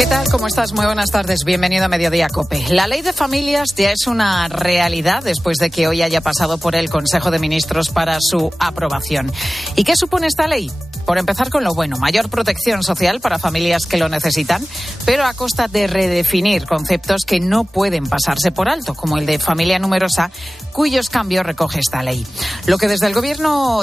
¿Qué tal? ¿Cómo estás? Muy buenas tardes. Bienvenido a Mediodía Cope. La ley de familias ya es una realidad después de que hoy haya pasado por el Consejo de Ministros para su aprobación. ¿Y qué supone esta ley? Por empezar con lo bueno, mayor protección social para familias que lo necesitan, pero a costa de redefinir conceptos que no pueden pasarse por alto, como el de familia numerosa, cuyos cambios recoge esta ley. Lo que desde el Gobierno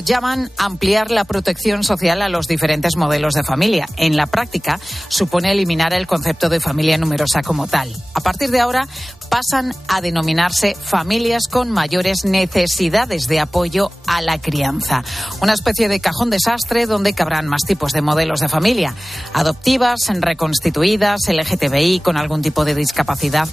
llaman ampliar la protección social a los diferentes modelos de familia. En la práctica, supone eliminar el concepto de familia numerosa como tal. A partir de ahora, pasan a denominarse familias con mayores necesidades de apoyo a la crianza. Una especie de cajón desastre donde cabrán más tipos de modelos de familia. Adoptivas, reconstituidas, LGTBI con algún tipo de discapacidad,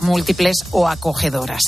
múltiples o acogedoras.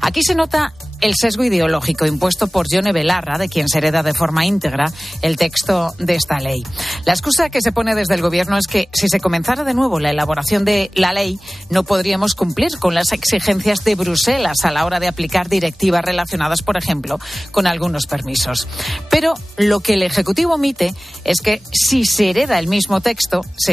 Aquí se nota el sesgo ideológico impuesto por Yone Belarra, de quien se hereda de forma íntegra el texto de esta ley. La excusa que se pone desde el Gobierno es que si se comenzara de nuevo la elaboración de la ley, no podríamos cumplir con las exigencias de Bruselas a la hora de aplicar directivas relacionadas, por ejemplo, con algunos permisos. Pero lo que el Ejecutivo omite es que si se hereda el mismo texto, se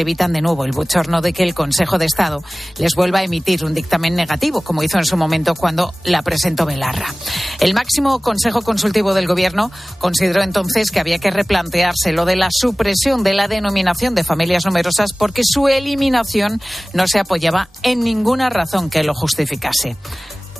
evitan de nuevo el bochorno de que el Consejo de Estado les vuelva a emitir un dictamen negativo, como hizo en su momento cuando la presentó Belarra. El máximo Consejo Consultivo del Gobierno consideró entonces que había que replantearse lo de la supresión de la denominación de familias numerosas porque su eliminación no se apoyaba en ninguna razón que lo justificase.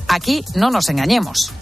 Aquí no nos engañemos.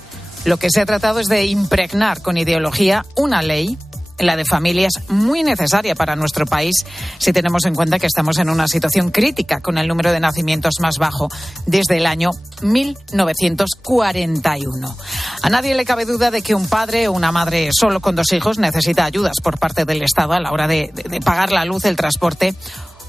Lo que se ha tratado es de impregnar con ideología una ley la de familias muy necesaria para nuestro país si tenemos en cuenta que estamos en una situación crítica con el número de nacimientos más bajo desde el año 1941. A nadie le cabe duda de que un padre o una madre solo con dos hijos necesita ayudas por parte del Estado a la hora de, de pagar la luz, el transporte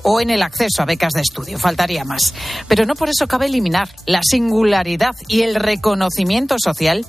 o en el acceso a becas de estudio. Faltaría más. Pero no por eso cabe eliminar la singularidad y el reconocimiento social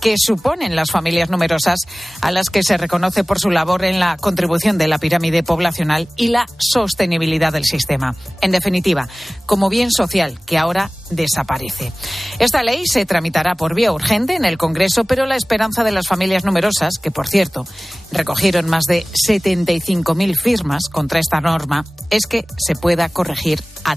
que suponen las familias numerosas a las que se reconoce por su labor en la contribución de la pirámide poblacional y la sostenibilidad del sistema. En definitiva, como bien social que ahora desaparece. Esta ley se tramitará por vía urgente en el Congreso, pero la esperanza de las familias numerosas, que por cierto recogieron más de 75.000 firmas contra esta norma, es que se pueda corregir a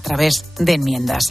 través de enmiendas.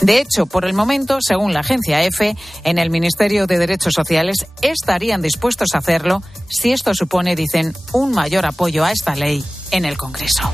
De hecho, por el momento, según la agencia EFE, en el Ministerio de Derechos Sociales estarían dispuestos a hacerlo si esto supone, dicen, un mayor apoyo a esta ley en el Congreso.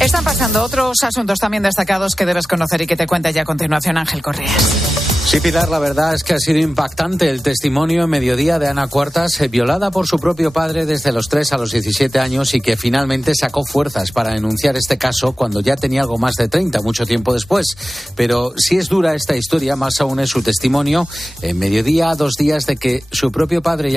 Están pasando otros asuntos también destacados que debes conocer y que te cuenta ya a continuación Ángel Correas. Sí, Pilar, la verdad es que ha sido impactante el testimonio en mediodía de Ana Cuartas, eh, violada por su propio padre desde los 3 a los 17 años y que finalmente sacó fuerzas para denunciar este caso cuando ya tenía algo más de 30, mucho tiempo después. Pero si es dura esta historia, más aún es su testimonio en mediodía, dos días de que su propio padre y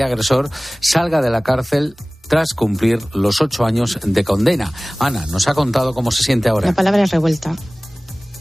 agresor salga de la cárcel tras cumplir los ocho años de condena. Ana, nos ha contado cómo se siente ahora. La palabra es revuelta,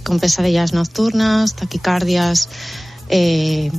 con pesadillas nocturnas, taquicardias, eh,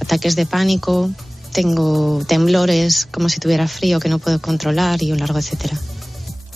ataques de pánico, tengo temblores, como si tuviera frío que no puedo controlar y un largo etcétera.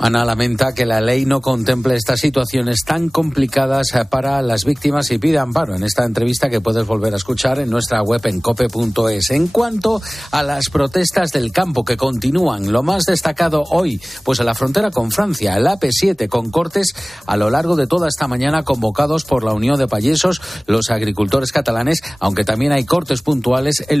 Ana lamenta que la ley no contemple estas situaciones tan complicadas eh, para las víctimas y pide amparo en esta entrevista que puedes volver a escuchar en nuestra web en cope.es. En cuanto a las protestas del campo que continúan, lo más destacado hoy, pues en la frontera con Francia, el AP7 con cortes a lo largo de toda esta mañana convocados por la Unión de Payesos, los agricultores catalanes, aunque también hay cortes puntuales en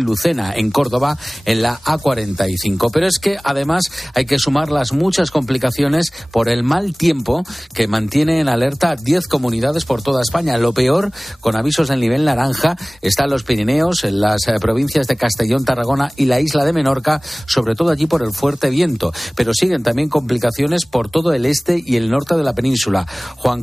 Lucena, en Córdoba, en la A45. Pero es que además hay que sumar las muchas complicaciones por el mal tiempo que mantiene en alerta 10 comunidades por toda España. Lo peor, con avisos del nivel naranja, están los Pirineos, en las eh, provincias de Castellón, Tarragona y la isla de Menorca, sobre todo allí por el fuerte viento. Pero siguen también complicaciones por todo el este y el norte de la península. Juan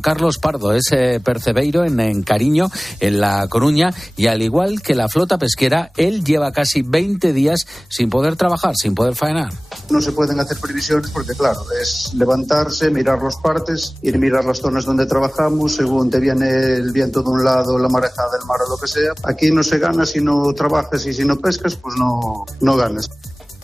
Carlos Pardo es eh, percebeiro en, en Cariño, en La Coruña, y al igual que la flota pesquera, él lleva casi 20 días sin poder trabajar, sin poder faenar. No se pueden hacer previsiones porque, claro, es levantarse, mirar los partes, ir mirar las zonas donde trabajamos, según te viene el viento de un lado, la marejada del mar o lo que sea. Aquí no se gana si no trabajas y si no pescas, pues no, no ganas.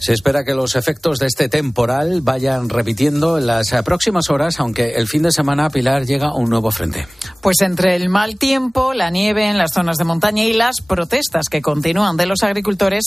Se espera que los efectos de este temporal vayan repitiendo en las próximas horas, aunque el fin de semana Pilar llega un nuevo frente. Pues entre el mal tiempo, la nieve en las zonas de montaña y las protestas que continúan de los agricultores,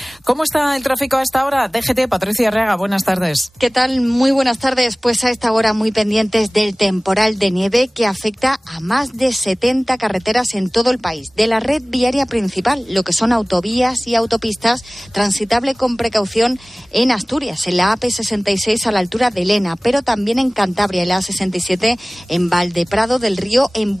¿cómo está el tráfico a esta hora? DGT, Patricia Reaga, buenas tardes. ¿Qué tal? Muy buenas tardes. Pues a esta hora muy pendientes del temporal de nieve que afecta a más de 70 carreteras en todo el país. De la red viaria principal, lo que son autovías y autopistas, transitable con precaución en Asturias, en la AP66 a la altura de Lena, pero también en Cantabria, en la A67, en Valdeprado del Río, en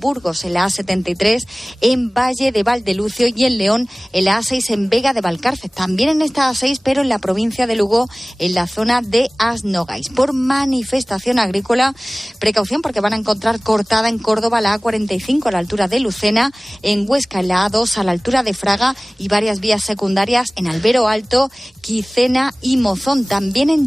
Burgos, en la A73, en Valle de Valdelucio y en León, en la A6 en Vega de Valcárcel. También en esta A6, pero en la provincia de Lugo, en la zona de Asnogais. Por manifestación agrícola, precaución porque van a encontrar cortada en Córdoba la A45 a la altura de Lucena, en Huesca, en la A2 a la altura de Fraga y varias vías secundarias en Albero Alto, Quicena y Mozón. También en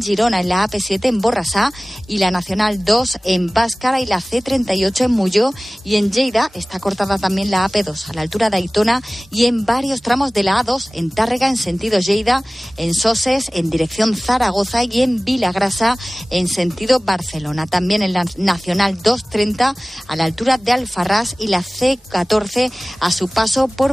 Girona, en la AP7 en Borrasá y la Nacional 2 en Báscara y la C38 en Muyó. Y en Lleida está cortada también la AP2 a la altura de Aitona y en varios tramos de la A2 en Tárrega en sentido Lleida, en Soses en dirección Zaragoza y en Vilagrasa en sentido Barcelona. También en la Nacional 230 a la altura de Alfarrás y la C14 a su paso por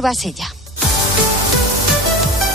Basella.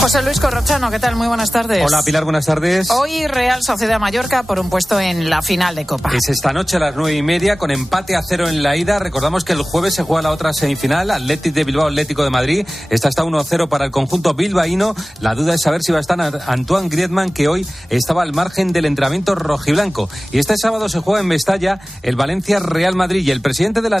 José Luis Corrochano, ¿qué tal? Muy buenas tardes. Hola Pilar, buenas tardes. Hoy Real Sociedad Mallorca por un puesto en la final de Copa. Es esta noche a las nueve y media con empate a cero en la ida. Recordamos que el jueves se juega la otra semifinal, Atlético de Bilbao, Atlético de Madrid. Esta está 1-0 para el conjunto bilbaíno. La duda es saber si va a estar Antoine Griezmann, que hoy estaba al margen del entrenamiento rojiblanco. Y este sábado se juega en Mestalla el Valencia Real Madrid. Y el presidente de la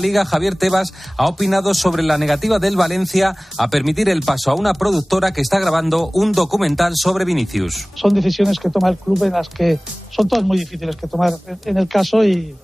Liga, Javier Tebas, ha opinado sobre la negativa del Valencia a permitir el paso a una productora que está grabando un documental sobre Vinicius. Son decisiones que toma el club en las que son todas muy difíciles que tomar en el caso y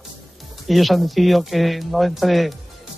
ellos han decidido que no entre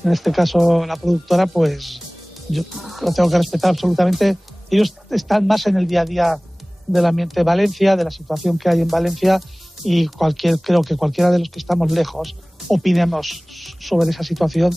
en este caso la productora, pues yo lo tengo que respetar absolutamente. Ellos están más en el día a día del ambiente de Valencia, de la situación que hay en Valencia y cualquier, creo que cualquiera de los que estamos lejos opinemos sobre esa situación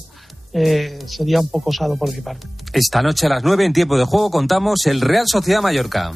eh, sería un poco osado por mi parte. Esta noche a las 9 en tiempo de juego contamos el Real Sociedad Mallorca.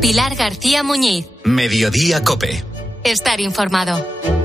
Pilar García Muñiz. Mediodía Cope. Estar informado.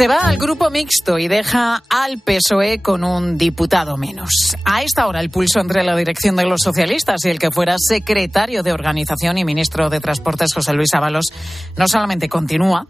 Se va al grupo mixto y deja al PSOE con un diputado menos. A esta hora el pulso entre la dirección de los socialistas y el que fuera secretario de organización y ministro de Transportes José Luis Ábalos no solamente continúa,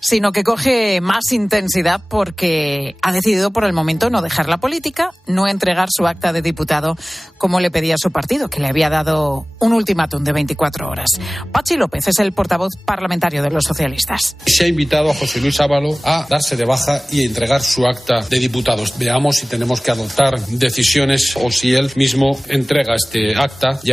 sino que coge más intensidad porque ha decidido por el momento no dejar la política, no entregar su acta de diputado como le pedía su partido, que le había dado un ultimátum de 24 horas. Pachi López es el portavoz parlamentario de los socialistas. Se ha invitado a José Luis Ávalo a darse de baja y entregar su acta de diputados. Veamos si tenemos que adoptar decisiones o si él mismo entrega este acta y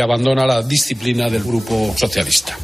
abandona la disciplina del Grupo Socialista.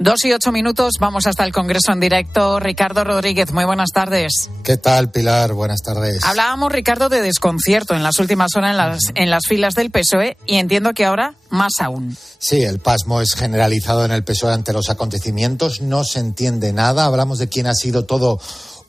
Dos y ocho minutos, vamos hasta el Congreso en directo. Ricardo Rodríguez, muy buenas tardes. ¿Qué tal, Pilar? Buenas tardes. Hablábamos, Ricardo, de desconcierto en las últimas horas en las, en las filas del PSOE y entiendo que ahora más aún. Sí, el pasmo es generalizado en el PSOE ante los acontecimientos, no se entiende nada. Hablamos de quién ha sido todo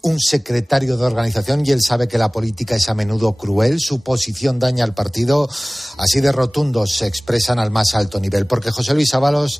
un secretario de organización y él sabe que la política es a menudo cruel, su posición daña al partido, así de rotundos se expresan al más alto nivel, porque José Luis Ábalos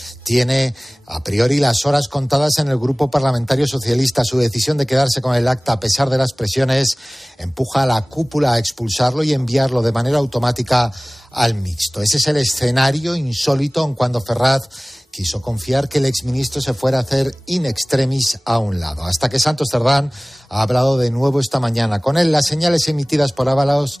tiene a priori las horas contadas en el grupo parlamentario socialista. Su decisión de quedarse con el acta a pesar de las presiones empuja a la cúpula a expulsarlo y enviarlo de manera automática al mixto. Ese es el escenario insólito en cuando Ferraz quiso confiar que el exministro se fuera a hacer in extremis a un lado. Hasta que Santos Cerdán ha hablado de nuevo esta mañana. Con él, las señales emitidas por Ábalos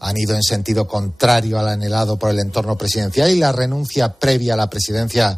han ido en sentido contrario al anhelado por el entorno presidencial y la renuncia previa a la presidencia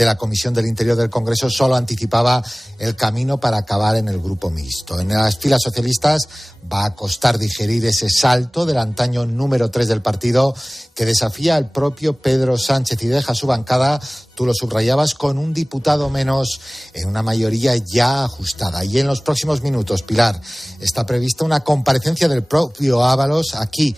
de la Comisión del Interior del Congreso solo anticipaba el camino para acabar en el grupo mixto. En las filas socialistas va a costar digerir ese salto del antaño número tres del partido que desafía al propio Pedro Sánchez y deja su bancada, tú lo subrayabas, con un diputado menos en una mayoría ya ajustada. Y en los próximos minutos, Pilar, está prevista una comparecencia del propio Ábalos aquí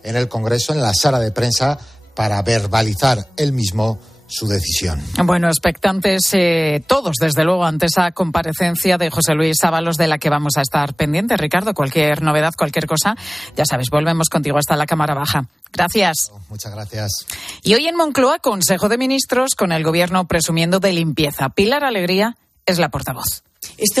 en el Congreso, en la sala de prensa, para verbalizar él mismo su decisión. Bueno, expectantes eh, todos, desde luego, ante esa comparecencia de José Luis Ábalos de la que vamos a estar pendientes. Ricardo, cualquier novedad, cualquier cosa, ya sabes, volvemos contigo hasta la Cámara Baja. Gracias. Muchas gracias. Y hoy en Moncloa, Consejo de Ministros, con el Gobierno presumiendo de limpieza. Pilar Alegría es la portavoz. Este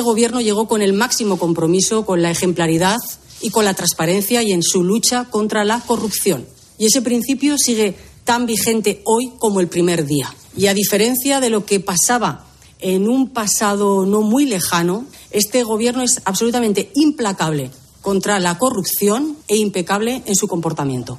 Gobierno llegó con el máximo compromiso, con la ejemplaridad y con la transparencia y en su lucha contra la corrupción. Y ese principio sigue tan vigente hoy como el primer día. Y a diferencia de lo que pasaba en un pasado no muy lejano, este Gobierno es absolutamente implacable contra la corrupción e impecable en su comportamiento.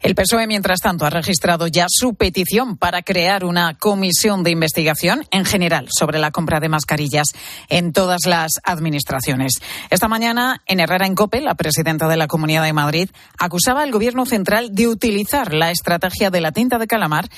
El PSOE, mientras tanto, ha registrado ya su petición para crear una comisión de investigación en general sobre la compra de mascarillas en todas las administraciones. Esta mañana, en Herrera en Cope, la presidenta de la Comunidad de Madrid acusaba al Gobierno central de utilizar la estrategia de la tinta de calamar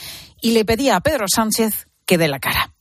y le pedía a Pedro Sánchez que dé la cara.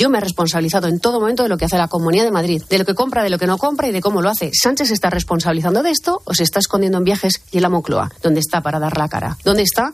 Yo me he responsabilizado en todo momento de lo que hace la Comunidad de Madrid, de lo que compra, de lo que no compra y de cómo lo hace. ¿Sánchez se está responsabilizando de esto o se está escondiendo en viajes y en la Moncloa? ¿Dónde está para dar la cara? ¿Dónde está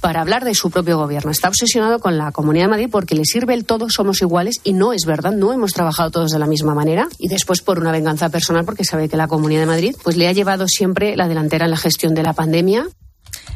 para hablar de su propio gobierno? Está obsesionado con la Comunidad de Madrid porque le sirve el todo, somos iguales y no es verdad, no hemos trabajado todos de la misma manera y después por una venganza personal porque sabe que la Comunidad de Madrid pues le ha llevado siempre la delantera en la gestión de la pandemia.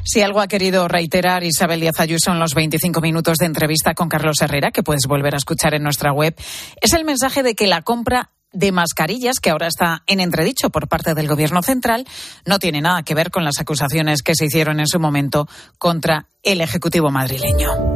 Si algo ha querido reiterar Isabel Díaz Ayuso en los 25 minutos de entrevista con Carlos Herrera, que puedes volver a escuchar en nuestra web, es el mensaje de que la compra de mascarillas, que ahora está en entredicho por parte del Gobierno central, no tiene nada que ver con las acusaciones que se hicieron en su momento contra el Ejecutivo madrileño.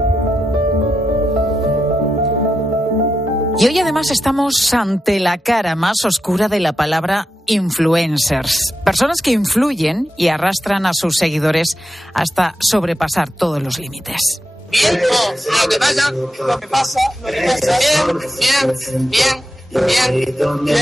Y hoy además estamos ante la cara más oscura de la palabra influencers, personas que influyen y arrastran a sus seguidores hasta sobrepasar todos los límites. Bien, lo que pasa, lo que pasa, lo que pasa, bien, bien, bien.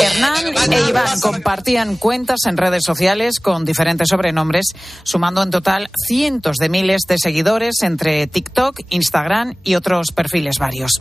Hernán e Iván compartían cuentas en redes sociales con diferentes sobrenombres, sumando en total cientos de miles de seguidores entre TikTok, Instagram y otros perfiles varios.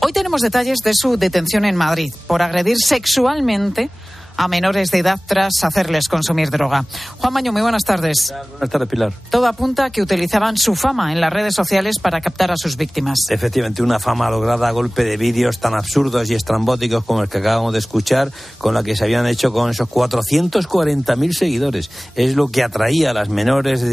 Hoy tenemos detalles de su detención en Madrid por agredir sexualmente a menores de edad tras hacerles consumir droga. Juan Maño, muy buenas tardes. Buenas tardes, Pilar. Todo apunta a que utilizaban su fama en las redes sociales para captar a sus víctimas. Efectivamente, una fama lograda a golpe de vídeos tan absurdos y estrambóticos como el que acabamos de escuchar, con la que se habían hecho con esos 440.000 seguidores. Es lo que atraía a las menores de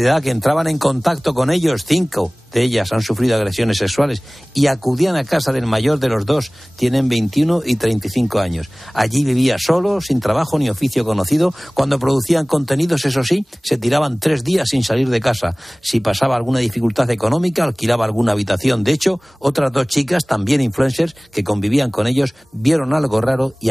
edad que entraban en contacto con ellos, cinco ellas han sufrido agresiones sexuales y acudían a casa del mayor de los dos. Tienen 21 y 35 años. Allí vivía solo, sin trabajo ni oficio conocido. Cuando producían contenidos, eso sí, se tiraban tres días sin salir de casa. Si pasaba alguna dificultad económica, alquilaba alguna habitación. De hecho, otras dos chicas, también influencers, que convivían con ellos, vieron algo raro y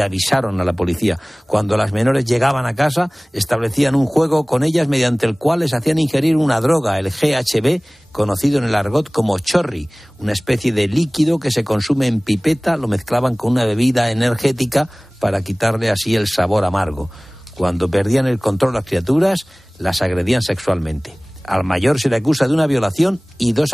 avisaron a la policía. Cuando las menores llegaban a casa, establecían un juego con ellas mediante el cual les hacían ingerir una droga, el GHB, conocido en el argot como chorri, una especie de líquido que se consume en pipeta, lo mezclaban con una bebida energética para quitarle así el sabor amargo. Cuando perdían el control las criaturas, las agredían sexualmente. Al mayor se le acusa de una violación y dos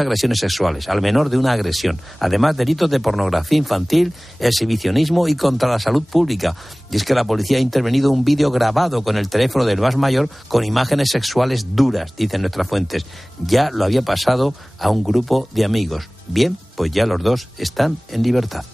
agresiones sexuales, al menor de una agresión. Además, delitos de pornografía infantil, exhibicionismo y contra la salud pública. Y es que la policía ha intervenido un vídeo grabado con el teléfono del más mayor con imágenes sexuales duras, dicen nuestras fuentes. Ya lo había pasado a un grupo de amigos. Bien, pues ya los dos están en libertad.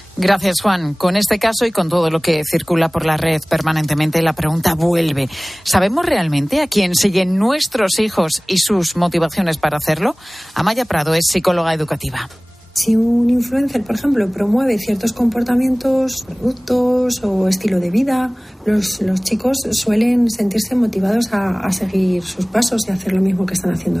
Gracias, Juan. Con este caso y con todo lo que circula por la red permanentemente, la pregunta vuelve. ¿Sabemos realmente a quién siguen nuestros hijos y sus motivaciones para hacerlo? Amaya Prado es psicóloga educativa. Si un influencer, por ejemplo, promueve ciertos comportamientos, productos o estilo de vida, los, los chicos suelen sentirse motivados a, a, seguir sus pasos y hacer lo mismo que están haciendo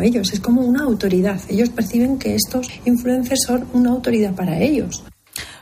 ellos. Es como una autoridad. Ellos perciben que estos influencers son una autoridad para ellos.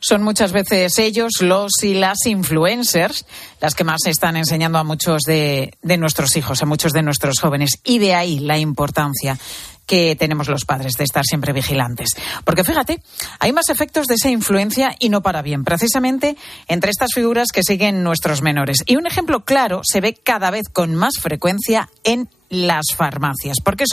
Son muchas veces ellos, los y las influencers, las que más están enseñando a muchos de, de nuestros hijos, a muchos de nuestros jóvenes. Y de ahí la importancia que tenemos los padres de estar siempre vigilantes. Porque fíjate, hay más efectos de esa influencia y no para bien, precisamente entre estas figuras que siguen nuestros menores. Y un ejemplo claro se ve cada vez con más frecuencia en las farmacias, porque es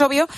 obvio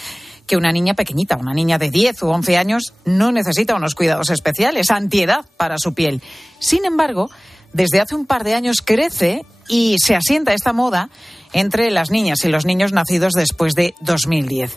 que una niña pequeñita, una niña de 10 u 11 años, no necesita unos cuidados especiales, antiedad para su piel. Sin embargo, desde hace un par de años crece y se asienta esta moda entre las niñas y los niños nacidos después de 2010.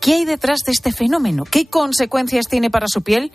¿Qué hay detrás de este fenómeno? ¿Qué consecuencias tiene para su piel?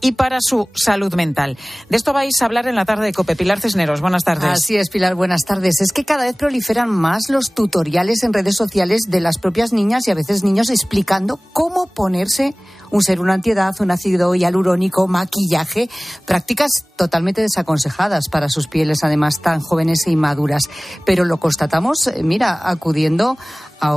Y para su salud mental. De esto vais a hablar en la tarde de Cope. Pilar Cisneros, buenas tardes. Así es, Pilar, buenas tardes. Es que cada vez proliferan más los tutoriales en redes sociales de las propias niñas y a veces niños explicando cómo ponerse un serum antiedad, un ácido hialurónico, maquillaje, prácticas totalmente desaconsejadas para sus pieles, además tan jóvenes e inmaduras. Pero lo constatamos, eh, mira, acudiendo a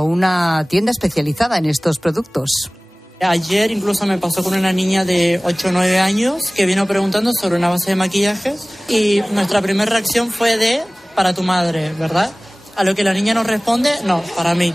una tienda especializada en estos productos. Ayer incluso me pasó con una niña de 8 o 9 años que vino preguntando sobre una base de maquillajes y nuestra primera reacción fue de para tu madre, ¿verdad? A lo que la niña nos responde, no, para mí.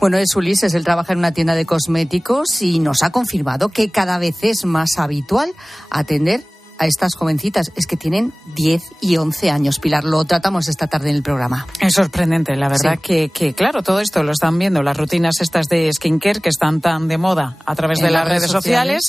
Bueno, es Ulises, él trabaja en una tienda de cosméticos y nos ha confirmado que cada vez es más habitual atender a estas jovencitas. Es que tienen 10 y 11 años. Pilar, lo tratamos esta tarde en el programa. Es sorprendente, la verdad, que, que, claro, todo esto lo están viendo, las rutinas estas de skincare que están tan de moda a través En de las, las redes redes sociales,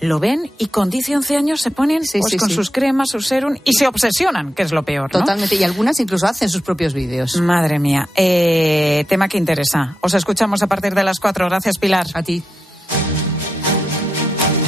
lo ven y con 10 y 11 años se ponen Sí, pues, sí, con sus cremas, su serum y se obsesionan, que es lo peor. ¿no? Totalmente. Y algunas incluso hacen sus propios vídeos. Madre mía. Eh, tema que interesa. Os escuchamos a partir de las 4. Gracias, Pilar. A ti.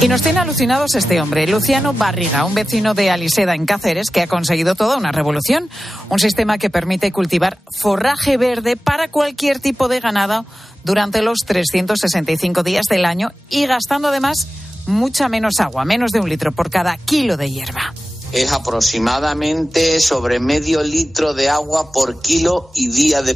Y nos tiene alucinados este hombre, Luciano Barriga, un vecino de Aliseda en Cáceres que ha conseguido toda una revolución. Un sistema que permite cultivar forraje verde para cualquier tipo de ganado durante los 365 días del año y gastando además mucha menos agua, menos de un litro por cada kilo de hierba. es aproximadamente sobre medio litro de agua por kilo y día de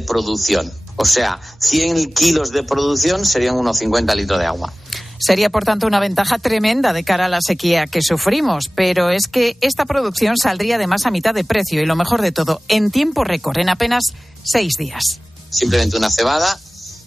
producción. O sea, 100 kilos de producción serían unos 50 litros de agua. Sería, por tanto, una ventaja tremenda de cara a la sequía que sufrimos, pero es que esta producción saldría además a mitad de precio y lo mejor de todo, en tiempo récord, en apenas seis días. Simplemente una cebada,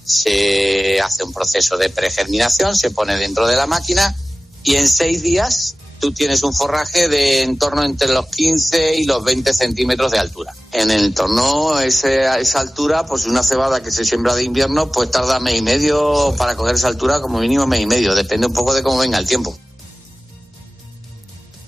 se hace un proceso de pregerminación, se pone dentro de la máquina y en seis días tú tienes un forraje de en torno entre los 15 y los 20 centímetros de altura. En el torno a esa altura, pues una cebada que se siembra de invierno, pues tarda mes y medio para coger esa altura, como mínimo mes y medio. Depende un poco de cómo venga el tiempo.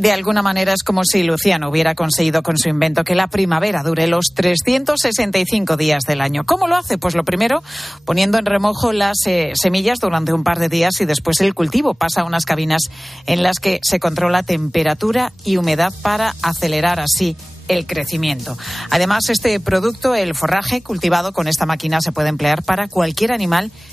De alguna manera es como si Luciano hubiera conseguido con su invento que la primavera dure los 365 días del año. ¿Cómo lo hace? Pues lo primero, poniendo en remojo las eh, semillas durante un par de días y después el cultivo pasa a unas cabinas en las que se controla temperatura y humedad para acelerar así el crecimiento. Además, este producto, el forraje cultivado con esta máquina, se puede emplear para cualquier animal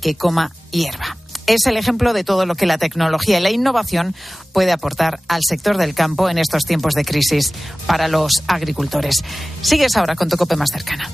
que coma hierba. Es el ejemplo de todo lo que la tecnología y la innovación puede aportar al sector del campo en estos tiempos de crisis para los agricultores. Sigues ahora con tu cope más cercana.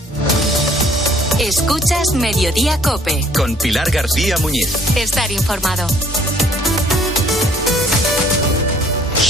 Escuchas Mediodía Cope. Con Pilar García Muñiz. Estar informado.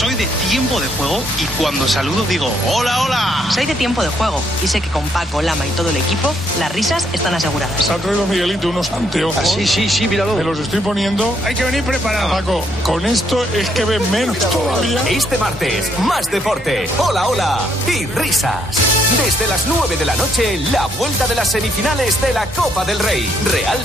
Soy de tiempo de juego y cuando saludo digo hola, hola. Soy de tiempo de juego y sé que con Paco, Lama y todo el equipo las risas están aseguradas. Se ha traído Miguelito unos anteojos. Ah, sí, sí, sí, míralo. Me los estoy poniendo. Hay que venir preparado. Paco, con esto es que ven menos todavía. Este martes, más deporte, hola, hola y risas. Desde las 9 de la noche, la vuelta de las semifinales de la Copa del Rey. Real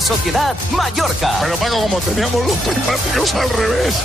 Sociedad Mallorca. Pero Paco, como teníamos los primáticos al revés,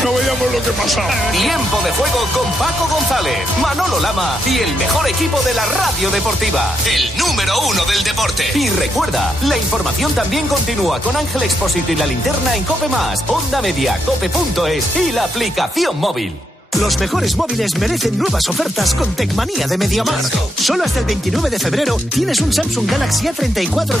no veíamos lo que pasaba. Tiempo de juego con Paco González, Manolo Lama y el mejor equipo de la radio deportiva. El número uno del deporte. Y recuerda, la información también continúa con Ángel Expósito y la linterna en Cope Más, Onda Media, Cope.es y la aplicación móvil. Los mejores móviles merecen nuevas ofertas con Tecmanía de Mediamar. Solo hasta el 29 de febrero tienes un Samsung Galaxy A34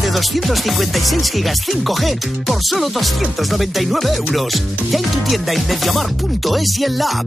de 256 GB 5G por solo 299 euros. Ya en tu tienda en mediamar.es y en la app.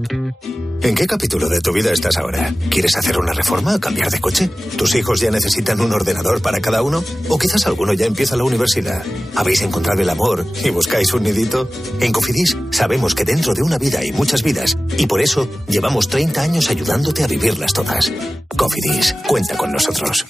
¿En qué capítulo de tu vida estás ahora? ¿Quieres hacer una reforma o cambiar de coche? ¿Tus hijos ya necesitan un ordenador para cada uno? ¿O quizás alguno ya empieza la universidad? ¿Habéis encontrado el amor y buscáis un nidito? En Cofidis sabemos que dentro de una vida hay muchas vidas y por eso llevamos 30 años ayudándote a vivirlas todas. Cofidis, cuenta con nosotros.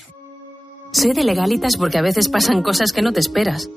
Soy de legalitas porque a veces pasan cosas que no te esperas.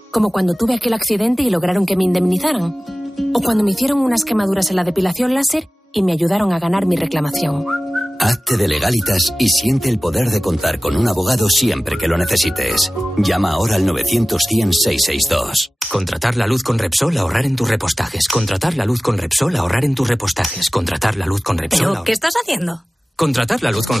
Como cuando tuve aquel accidente y lograron que me indemnizaran. O cuando me hicieron unas quemaduras en la depilación láser y me ayudaron a ganar mi reclamación. Hazte de legalitas y siente el poder de contar con un abogado siempre que lo necesites. Llama ahora al 900 100 662. Contratar la luz con Repsol, ahorrar en tus repostajes. Contratar la luz con Repsol, ahorrar en tus repostajes. Contratar la luz con Repsol. ¿Pero ahorrar- qué estás haciendo? Contratar la luz con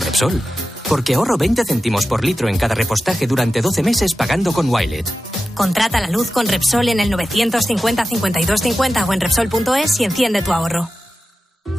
Repsol. Porque ahorro 20 céntimos por litro en cada repostaje durante 12 meses pagando con Wilet. Contrata la luz con Repsol en el 950-5250 o en Repsol.es y enciende tu ahorro.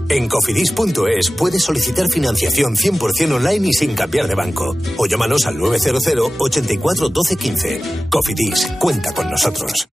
En cofidis.es puedes solicitar financiación 100% online y sin cambiar de banco. O llámanos al 900 84 12 15. Cofidis, cuenta con nosotros.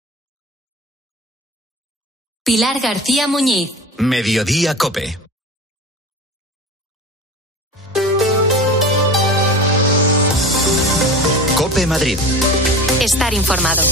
Pilar García Muñiz. Mediodía Cope. Cope Madrid. Estar informado.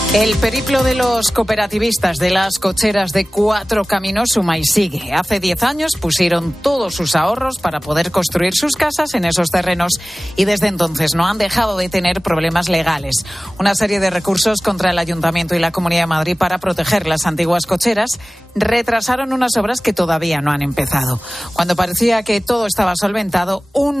El periplo de los cooperativistas de las cocheras de cuatro caminos suma y sigue. Hace diez años pusieron todos sus ahorros para poder construir sus casas en esos terrenos y desde entonces no han dejado de tener problemas legales. Una serie de recursos contra el Ayuntamiento y la Comunidad de Madrid para proteger las antiguas cocheras retrasaron unas obras que todavía no han empezado. Cuando parecía que todo estaba solventado, un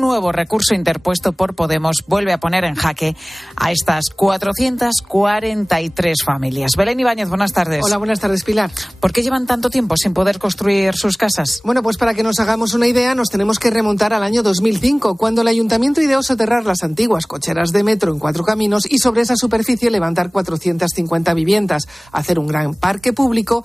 nuevo recurso interpuesto por Podemos vuelve a poner en jaque a estas 443 tres familias. Belén Ibáñez, buenas tardes. Hola, buenas tardes, Pilar. ¿Por qué llevan tanto tiempo sin poder construir sus casas? Bueno, pues para que nos hagamos una idea, nos tenemos que remontar al año 2005, cuando el ayuntamiento ideó soterrar las antiguas cocheras de metro en cuatro caminos y sobre esa superficie levantar 450 viviendas, hacer un gran parque público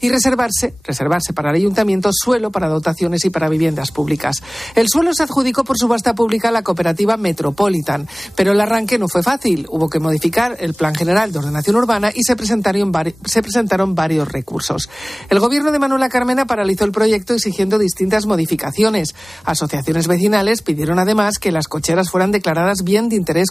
y reservarse, reservarse para el ayuntamiento suelo para dotaciones y para viviendas públicas. El suelo se adjudicó por subasta pública a la cooperativa Metropolitan, pero el arranque no fue fácil. Hubo que modificar el plan general de ordenación urbana y se presentaron, se presentaron varios recursos. El gobierno de Manuela Carmena paralizó el proyecto exigiendo distintas modificaciones. Asociaciones vecinales pidieron además que las cocheras fueran declaradas bien de interés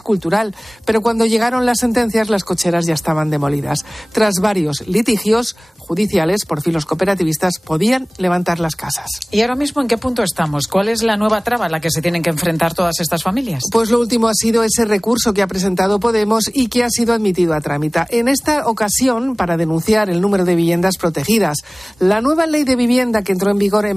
cultural, pero cuando llegaron las sentencias las cocheras ya estaban demolidas. Tras varios litigios judiciales, por fin los cooperativistas podían levantar las casas. ¿Y ahora mismo en qué punto estamos? ¿Cuál es la nueva traba a la que se tienen que enfrentar todas estas familias? Pues lo último ha sido ese recurso que ha presentado Podemos y que ha sido admitido a trámite. En esta ocasión para denunciar el número de viviendas protegidas. La nueva ley de vivienda que entró en vigor en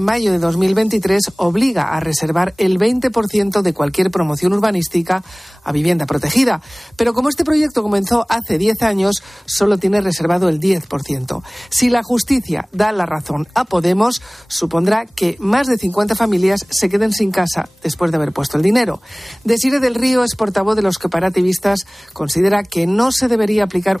mayo de 2023 obliga a reservar el 20% de cualquier promoción urbanística a vivienda protegida. Pero como este proyecto comenzó hace 10 años, solo tiene reservado el 10%. Si la justicia da la razón a Podemos, supondrá que más de 50 familias se queden sin casa después de haber puesto el dinero. Desire del Río es portavoz de los cooperativistas, considera que no se debería aplicar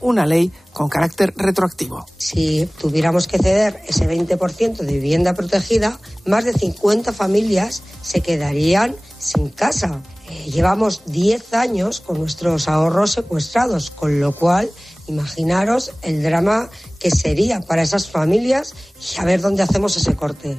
una ley con carácter retroactivo. Si tuviéramos que ceder ese 20% de vivienda protegida, más de 50 familias se quedarían sin casa. Eh, llevamos 10 años con nuestros ahorros secuestrados, con lo cual imaginaros el drama que sería para esas familias y a ver dónde hacemos ese corte.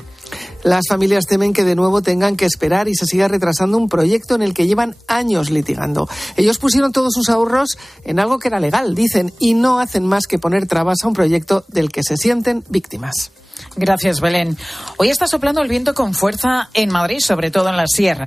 Las familias temen que de nuevo tengan que esperar y se siga retrasando un proyecto en el que llevan años litigando. Ellos pusieron todos sus ahorros en algo que era legal, dicen, y no hacen más que poner trabas a un proyecto del que se sienten víctimas. Gracias, Belén. Hoy está soplando el viento con fuerza en Madrid, sobre todo en la sierra.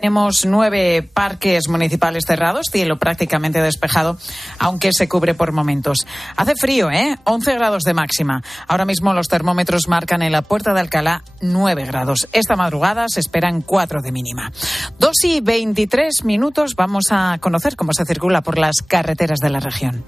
Tenemos nueve parques municipales cerrados, cielo prácticamente despejado, aunque se cubre por momentos. Hace frío, ¿eh? 11 grados de máxima. Ahora mismo los termómetros marcan en la puerta de Alcalá 9 grados. Esta madrugada se esperan 4 de mínima. Dos y 23 minutos vamos a conocer cómo se circula por las carreteras de la región.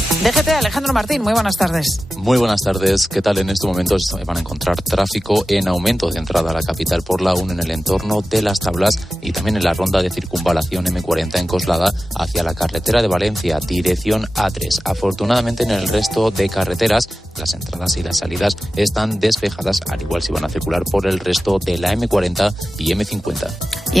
DGT, Alejandro Martín, muy buenas tardes. Muy buenas tardes. ¿Qué tal? En estos momentos van a encontrar tráfico en aumento de entrada a la capital por la 1 en el entorno de las tablas y también en la ronda de circunvalación M40 en Coslada hacia la carretera de Valencia, dirección A3. Afortunadamente en el resto de carreteras las entradas y las salidas están despejadas, al igual si van a circular por el resto de la M40 y M50. Y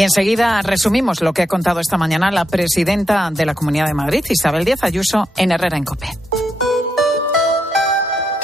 enseguida resumimos lo que ha contado esta mañana la presidenta de la Comunidad de Madrid, Isabel Díaz Ayuso, en Herrera en Cope. Música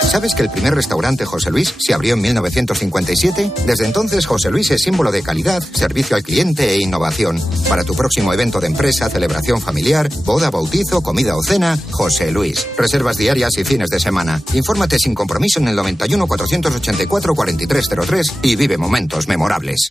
¿Sabes que el primer restaurante José Luis se abrió en 1957? Desde entonces José Luis es símbolo de calidad, servicio al cliente e innovación. Para tu próximo evento de empresa, celebración familiar, boda, bautizo, comida o cena, José Luis. Reservas diarias y fines de semana. Infórmate sin compromiso en el 91 484 4303 y vive momentos memorables.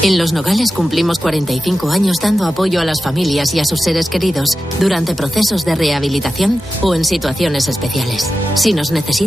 En Los Nogales cumplimos 45 años dando apoyo a las familias y a sus seres queridos durante procesos de rehabilitación o en situaciones especiales. Si nos necesitas,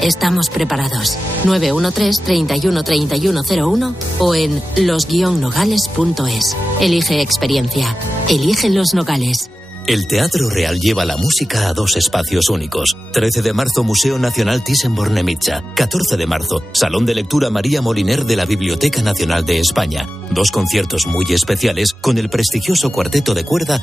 estamos preparados. 913 31 3101 o en los-nogales.es. Elige experiencia. Elige Los Nogales. El Teatro Real lleva la música a dos espacios únicos 13 de marzo, Museo Nacional Thyssen-Bornemisza. 14 de marzo, Salón de Lectura María Moliner de la Biblioteca Nacional de España. Dos conciertos muy especiales con el prestigioso cuarteto de cuerda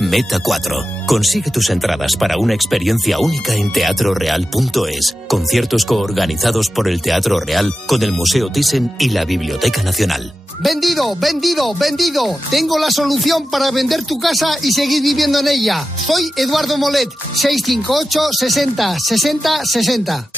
Meta 4. Consigue tus entradas para una experiencia única en teatroreal.es. Conciertos coorganizados por el Teatro Real con el Museo Thyssen y la Biblioteca Nacional. Vendido, vendido, vendido. Tengo la solución para vender tu casa y seguir viviendo en ella. Soy Eduardo Molet, 658 60 60 60.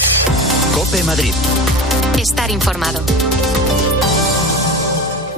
Cope Madrid. Estar informado.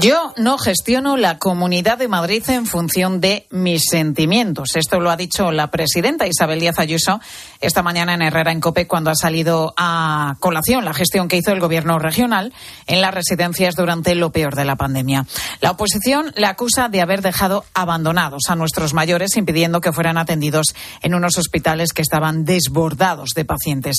Yo no gestiono la Comunidad de Madrid en función de mis sentimientos. Esto lo ha dicho la presidenta Isabel Díaz Ayuso esta mañana en Herrera en Cope cuando ha salido a colación la gestión que hizo el gobierno regional en las residencias durante lo peor de la pandemia. La oposición le acusa de haber dejado abandonados a nuestros mayores impidiendo que fueran atendidos en unos hospitales que estaban desbordados de pacientes.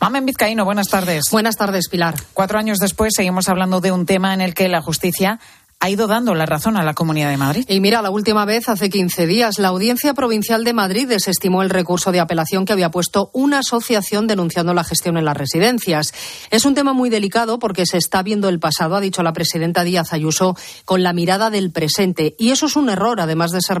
Mamen Vizcaíno, buenas tardes. Buenas tardes, Pilar. Cuatro años después seguimos hablando de un tema en el que la justicia ha ido dando la razón a la Comunidad de Madrid. Y mira, la última vez, hace 15 días, la Audiencia Provincial de Madrid desestimó el recurso de apelación que había puesto una asociación denunciando la gestión en las residencias. Es un tema muy delicado porque se está viendo el pasado, ha dicho la presidenta Díaz Ayuso, con la mirada del presente. Y eso es un error, además de ser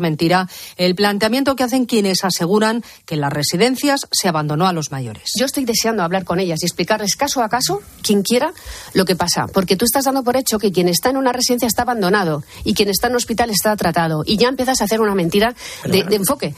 mentira, el planteamiento que hacen quienes aseguran que en las residencias se abandonó a los mayores. Yo estoy deseando hablar con ellas y explicarles caso a caso, quien quiera, lo que pasa. Porque tú estás dando por hecho que quien está en una residencia está abandonado y quien está en hospital está tratado. Y ya empiezas a hacer una mentira de, de enfoque.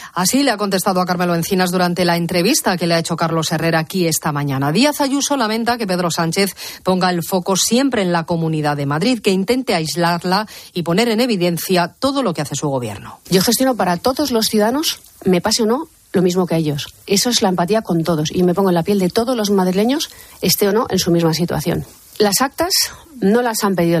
Así le ha contestado a Carmelo Encinas durante la entrevista que le ha hecho Carlos Herrera aquí esta mañana. Díaz Ayuso lamenta que Pedro Sánchez ponga el foco siempre en la Comunidad de Madrid, que intente aislarla y poner en evidencia todo lo que hace su gobierno. Yo gestiono para todos los ciudadanos, me pase o no, lo mismo que a ellos. Eso es la empatía con todos y me pongo en la piel de todos los madrileños, esté o no en su misma situación. Las actas no las han pedido,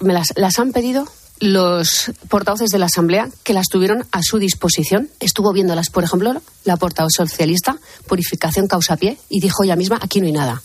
me las, las han pedido los portavoces de la Asamblea que las tuvieron a su disposición. Estuvo viéndolas, por ejemplo, la portavoz socialista, Purificación Causa Pie, y dijo ella misma, aquí no hay nada.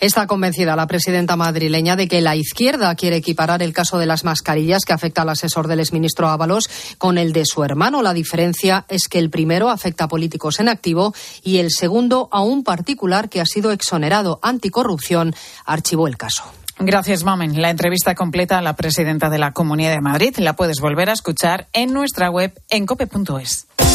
Está convencida la presidenta madrileña de que la izquierda quiere equiparar el caso de las mascarillas que afecta al asesor del exministro Ábalos con el de su hermano. La diferencia es que el primero afecta a políticos en activo y el segundo a un particular que ha sido exonerado anticorrupción archivó el caso. Gracias, Mamen. La entrevista completa a la presidenta de la Comunidad de Madrid la puedes volver a escuchar en nuestra web en cope.es.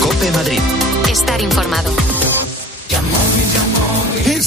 Cope Madrid. Estar informado.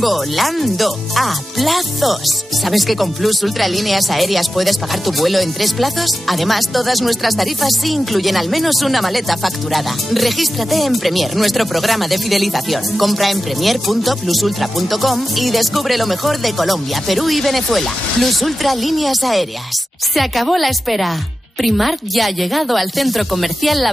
Volando a plazos. ¿Sabes que con Plus Ultralíneas Aéreas puedes pagar tu vuelo en tres plazos? Además, todas nuestras tarifas sí incluyen al menos una maleta facturada. Regístrate en Premier, nuestro programa de fidelización. Compra en premier.plusultra.com y descubre lo mejor de Colombia, Perú y Venezuela. Plus Ultra Líneas Aéreas. Se acabó la espera. Primark ya ha llegado al centro comercial La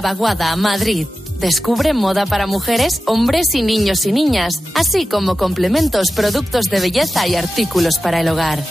Vaguada, Madrid. Descubre moda para mujeres, hombres y niños y niñas, así como complementos, productos de belleza y artículos para el hogar.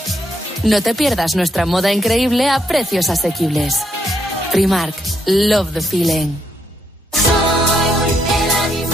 No te pierdas nuestra moda increíble a precios asequibles. Primark, love the feeling.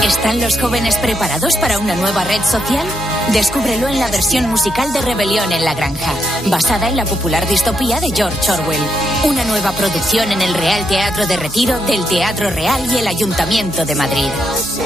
¿Están los jóvenes preparados para una nueva red social? Descúbrelo en la versión musical de Rebelión en la Granja, basada en la popular distopía de George Orwell. Una nueva producción en el Real Teatro de Retiro del Teatro Real y el Ayuntamiento de Madrid.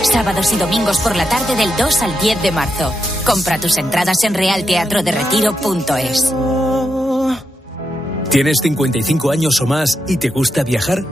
Sábados y domingos por la tarde del 2 al 10 de marzo. Compra tus entradas en realteatroderetiro.es. ¿Tienes 55 años o más y te gusta viajar?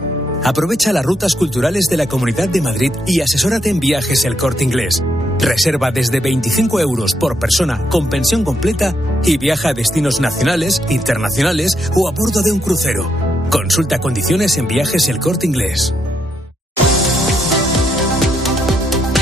Aprovecha las rutas culturales de la Comunidad de Madrid y asesórate en viajes el corte inglés. Reserva desde 25 euros por persona con pensión completa y viaja a destinos nacionales, internacionales o a bordo de un crucero. Consulta condiciones en viajes el corte inglés.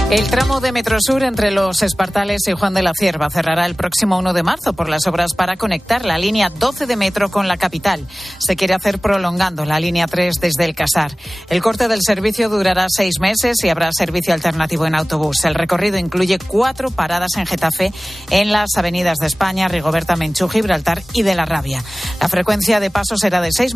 El tramo de Metrosur entre los Espartales y Juan de la Cierva cerrará el próximo 1 de marzo por las obras para conectar la línea 12 de metro con la capital. Se quiere hacer prolongando la línea 3 desde el Casar. El corte del servicio durará seis meses y habrá servicio alternativo en autobús. El recorrido incluye cuatro paradas en Getafe en las avenidas de España, Rigoberta Menchú, Gibraltar y de la Rabia. La frecuencia de paso será de seis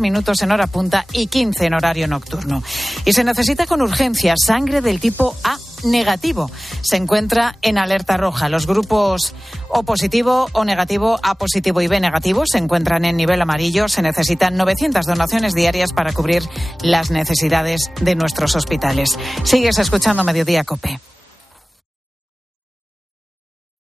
minutos en hora punta y 15 en horario nocturno. Y se necesita con urgencia sangre del tipo A negativo. Se encuentra en alerta roja. Los grupos O positivo, O negativo, A positivo y B negativo se encuentran en nivel amarillo. Se necesitan 900 donaciones diarias para cubrir las necesidades de nuestros hospitales. Sigues escuchando Mediodía Cope.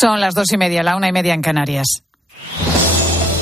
Son las dos y media, la una y media en Canarias.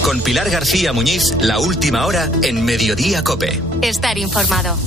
Con Pilar García Muñiz, la última hora en Mediodía Cope. Estar informado.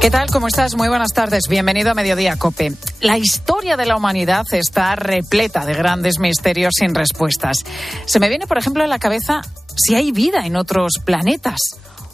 ¿Qué tal? ¿Cómo estás? Muy buenas tardes. Bienvenido a Mediodía Cope. La historia de la humanidad está repleta de grandes misterios sin respuestas. Se me viene, por ejemplo, a la cabeza si hay vida en otros planetas.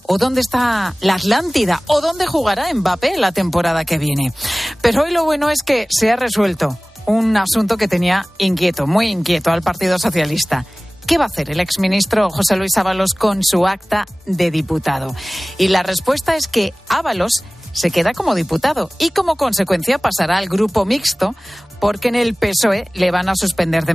¿O dónde está la Atlántida? ¿O dónde jugará Mbappé la temporada que viene? Pero hoy lo bueno es que se ha resuelto un asunto que tenía inquieto, muy inquieto al Partido Socialista. ¿Qué va a hacer el exministro José Luis Ábalos con su acta de diputado? Y la respuesta es que Ábalos se queda como diputado y como consecuencia pasará al grupo mixto porque en el PSOE le van a suspender de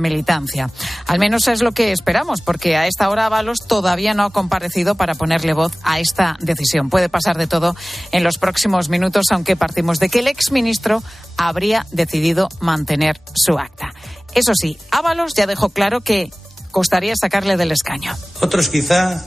militancia. Al menos es lo que esperamos, porque a esta hora Avalos todavía no ha comparecido para ponerle voz a esta decisión. Puede pasar de todo en los próximos minutos, aunque partimos de que el exministro habría decidido mantener su acta. Eso sí, Ábalos ya dejó claro que costaría sacarle del escaño. Otros quizá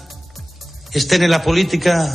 estén en la política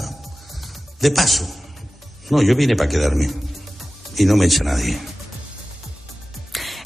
de paso no, yo vine para quedarme. Y no me echa nadie.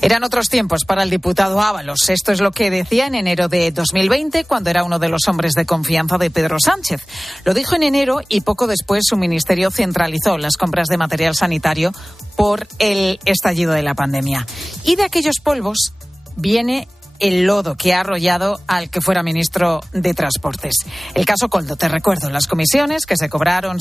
Eran otros tiempos para el diputado Ábalos. Esto es lo que decía en enero de 2020, cuando era uno de los hombres de confianza de Pedro Sánchez. Lo dijo en enero y poco después su ministerio centralizó las compras de material sanitario por el estallido de la pandemia. Y de aquellos polvos viene el lodo que ha arrollado al que fuera ministro de Transportes. El caso Coldo, te recuerdo, las comisiones que se cobraron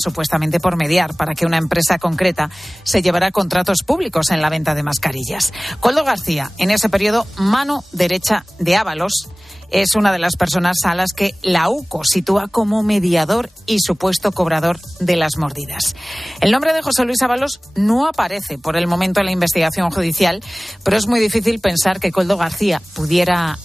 supuestamente por mediar para que una empresa concreta se llevara contratos públicos en la venta de mascarillas. Coldo García, en ese periodo, mano derecha de Ábalos, es una de las personas a las que la UCO sitúa como mediador y supuesto cobrador de las mordidas. El nombre de José Luis Ábalos no aparece por el momento en la investigación judicial, pero es muy difícil pensar que Coldo García pudiera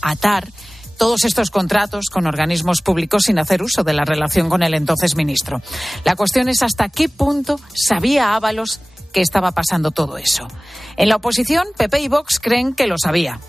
atar todos estos contratos con organismos públicos sin hacer uso de la relación con el entonces ministro. La cuestión es hasta qué punto sabía Ábalos que estaba pasando todo eso. En la oposición, PP y Vox creen que lo sabía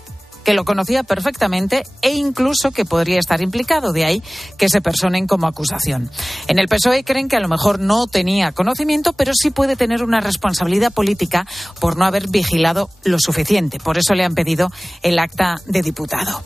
que lo conocía perfectamente e incluso que podría estar implicado. De ahí que se personen como acusación. En el PSOE creen que a lo mejor no tenía conocimiento, pero sí puede tener una responsabilidad política por no haber vigilado lo suficiente. Por eso le han pedido el acta de diputado.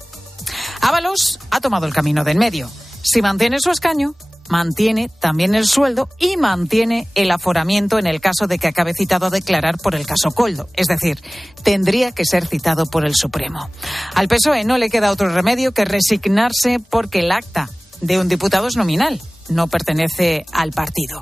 Ábalos ha tomado el camino de en medio. Si mantiene su escaño, mantiene también el sueldo y mantiene el aforamiento en el caso de que acabe citado a declarar por el caso Coldo. Es decir, tendría que ser citado por el Supremo. Al PSOE no le queda otro remedio que resignarse porque el acta de un diputado es nominal, no pertenece al partido.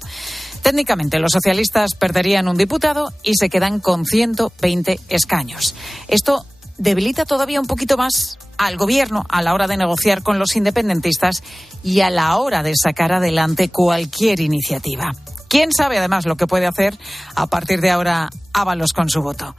Técnicamente, los socialistas perderían un diputado y se quedan con 120 escaños. Esto debilita todavía un poquito más al gobierno a la hora de negociar con los independentistas y a la hora de sacar adelante cualquier iniciativa. ¿Quién sabe además lo que puede hacer a partir de ahora Ábalos con su voto?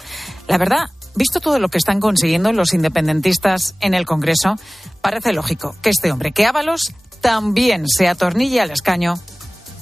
La verdad, visto todo lo que están consiguiendo los independentistas en el Congreso, parece lógico que este hombre, que Ábalos, también se atornille al escaño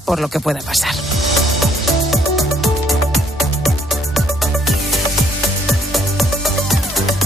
por lo que puede pasar.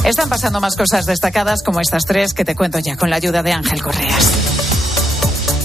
Están pasando más cosas destacadas como estas tres que te cuento ya con la ayuda de Ángel Correas.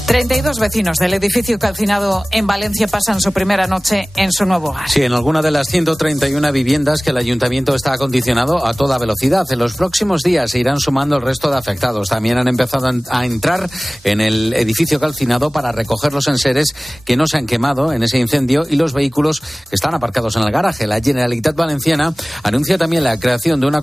32 vecinos del edificio calcinado en Valencia pasan su primera noche en su nuevo hogar. Sí, en alguna de las 131 viviendas que el ayuntamiento está acondicionado a toda velocidad. En los próximos días se irán sumando el resto de afectados. También han empezado a entrar en el edificio calcinado para recoger los enseres que no se han quemado en ese incendio y los vehículos que están aparcados en el garaje. La Generalitat Valenciana anuncia también la creación de una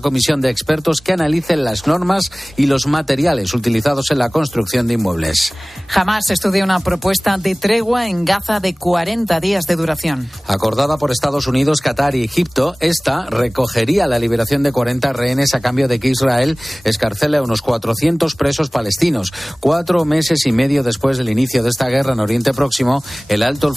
comisión de expertos que analicen las normas y los materiales utilizados en la construcción de inmuebles. Jamás se estudia una propuesta de tregua en Gaza de 40 días de duración. Acordada por Estados Unidos, Qatar y Egipto, esta recogería la liberación de 40 rehenes a cambio de que Israel escarcele a unos 400 presos palestinos. Cuatro meses y medio después del inicio de esta guerra en Oriente Próximo, el alto el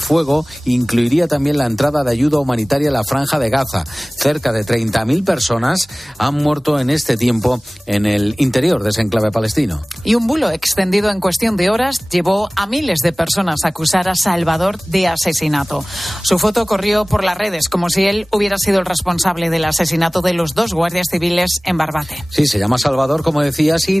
fuego incluiría también la entrada de ayuda humanitaria a la franja de Gaza. Cerca de 30.000 personas han muerto en este tiempo en el interior de ese enclave palestino. Y un bulo extendido en cuestión de horas llevó a miles de personas a acusar a Salvador de asesinato. Su foto corrió por las redes como si él hubiera sido el responsable del asesinato de los dos guardias civiles en Barbate. Sí, se llama Salvador, como decías, y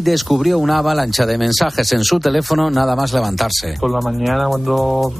descubrió una avalancha de mensajes en su teléfono nada más levantarse. Por la mañana cuando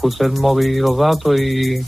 puse el móvil y los datos y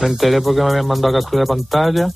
me enteré porque me habían mandado a captura de pantalla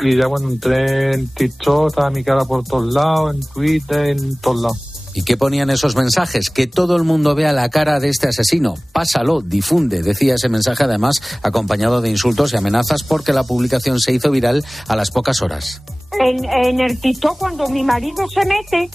y ya cuando entré en TikTok estaba mi cara por todos lados, en Twitter, en todos lados. ¿Y qué ponían esos mensajes? Que todo el mundo vea la cara de este asesino. Pásalo, difunde, decía ese mensaje además acompañado de insultos y amenazas porque la publicación se hizo viral a las pocas horas. En, el TikTok cuando mi marido se mete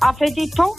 a hacer TikTok,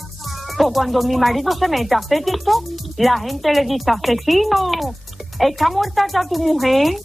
o cuando mi marido se mete a hacer TikTok, la gente le dice, asesino, está muerta ya tu mujer.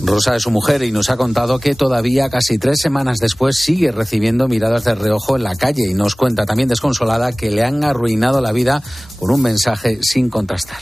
Rosa es su mujer y nos ha contado que todavía casi tres semanas después sigue recibiendo miradas de reojo en la calle y nos cuenta también desconsolada que le han arruinado la vida por un mensaje sin contrastar.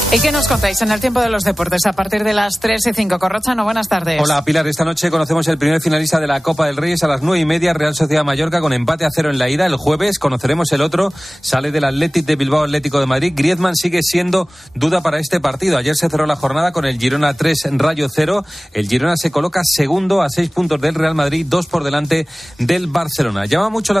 ¿Y qué nos contáis en el tiempo de los deportes a partir de las 3 y 5? no buenas tardes. Hola Pilar, esta noche conocemos el primer finalista de la Copa del Reyes a las 9 y media, Real Sociedad Mallorca con empate a cero en la ida. El jueves conoceremos el otro, sale del Atlético de Bilbao Atlético de Madrid. Griezmann sigue siendo duda para este partido. Ayer se cerró la jornada con el Girona 3 en Rayo 0. El Girona se coloca segundo a 6 puntos del Real Madrid, dos por delante del Barcelona. Llama mucho la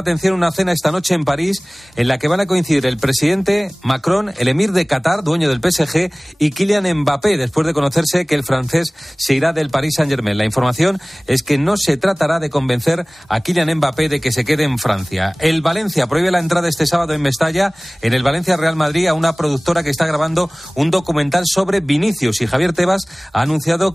atención una cena esta noche en París en la que van a coincidir el presidente Macron, el emir de Qatar, dueño del PSG, y Kylian Mbappé, después de conocerse que el francés se irá del Paris Saint-Germain. La información es que no se tratará de convencer a Kylian Mbappé de que se quede en Francia. El Valencia prohíbe la entrada este sábado en Mestalla, en el Valencia Real Madrid, a una productora que está grabando un documental sobre Vinicius. Y Javier Tebas ha anunciado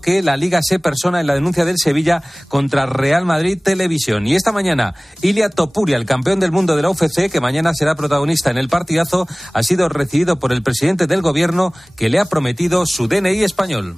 que la Liga se persona en la denuncia del Sevilla contra Real Madrid Televisión. Y esta mañana, Ilia Topuria, el campeón del mundo de la UFC, que mañana será protagonista en el partidazo, ha sido recibido por el presidente del gobierno que le ha prometido su DNI español.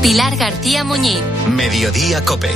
Pilar García Muñiz. Mediodía Cope.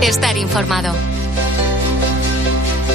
Estar informado.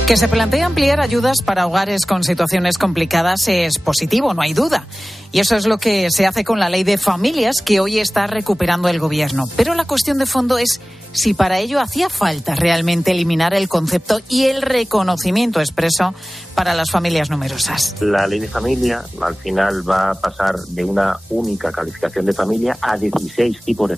Que se plantea ampliar ayudas para hogares con situaciones complicadas es positivo, no hay duda. Y eso es lo que se hace con la ley de familias que hoy está recuperando el gobierno. Pero la cuestión de fondo es si para ello hacía falta realmente eliminar el concepto y el reconocimiento expreso para las familias numerosas. La ley de familia al final va a pasar de una única calificación de familia a 16 tipos de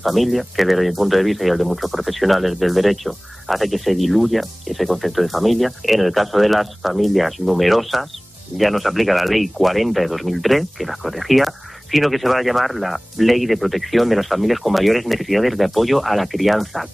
familia, que desde mi punto de vista y el de muchos profesionales del derecho hace que se diluya ese concepto de familia. En el caso de las familias numerosas, ya no se aplica la ley 40 de 2003, que las protegía, sino que se va a llamar la Ley de Protección de las Familias con Mayores Necesidades de Apoyo a la Crianza,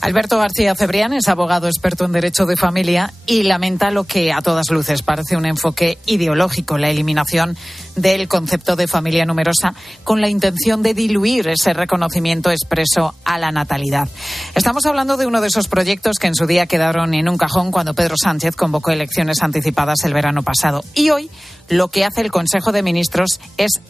Alberto García Cebrián es abogado experto en derecho de familia y lamenta lo que a todas luces parece un enfoque ideológico, la eliminación del concepto de familia numerosa con la intención de diluir ese reconocimiento expreso a la natalidad. Estamos hablando de uno de esos proyectos que en su día quedaron en un cajón cuando Pedro Sánchez convocó elecciones anticipadas el verano pasado. Y hoy lo que hace el Consejo de Ministros es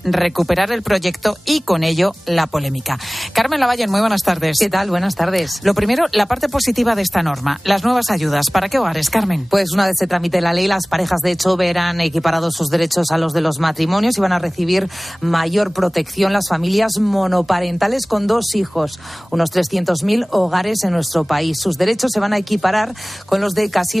recuperar el proyecto y con ello la polémica. Carmen Lavalle, muy buenas tardes. ¿Qué tal? Buenas tardes. Lo primero, la parte positiva de esta norma, las nuevas ayudas. ¿Para qué hogares, Carmen? Pues una vez se tramite la ley, las parejas de hecho verán equiparados sus derechos a los de los matrimonios y van a recibir mayor protección las familias monoparentales con dos hijos, unos 300.000 hogares en nuestro país. Sus derechos se van a equiparar con los de casi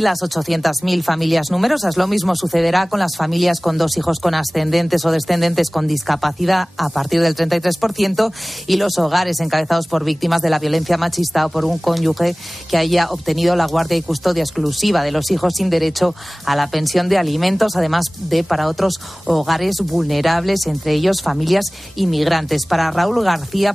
las 800.000 familias numerosas. Lo mismo sucederá con las familias con dos hijos con ascendentes o descendentes con discapacidad a partir del 33% y los hogares encabezados por víctimas de la violencia machista o por un cónyuge que haya obtenido la guardia y custodia exclusiva de los hijos sin derecho a la pensión de alimentos, además de para otros hogares vulnerables, entre ellos familias inmigrantes. Para Raúl García,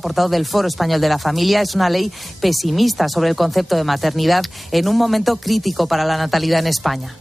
portavoz del Foro Español de la Familia, es una ley pesimista sobre el concepto de maternidad en un momento crítico para la natalidad en España.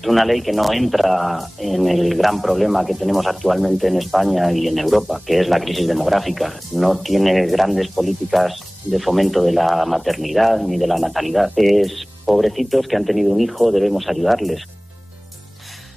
Es una ley que no entra en el gran problema que tenemos actualmente en España y en Europa, que es la crisis demográfica. No tiene grandes políticas de fomento de la maternidad ni de la natalidad. Es pobrecitos que han tenido un hijo, debemos ayudarles.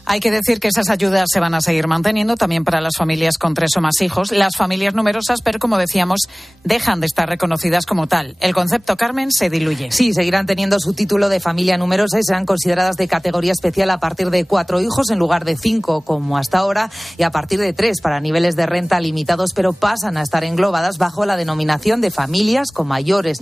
Hay que decir que esas ayudas se van a seguir manteniendo también para las familias con tres o más hijos. Las familias numerosas, pero como decíamos, dejan de estar reconocidas como tal. El concepto, Carmen, se diluye. Sí, seguirán teniendo su título de familia numerosa y serán consideradas de categoría especial a partir de cuatro hijos en lugar de cinco, como hasta ahora, y a partir de tres para niveles de renta limitados, pero pasan a estar englobadas bajo la denominación de familias con mayores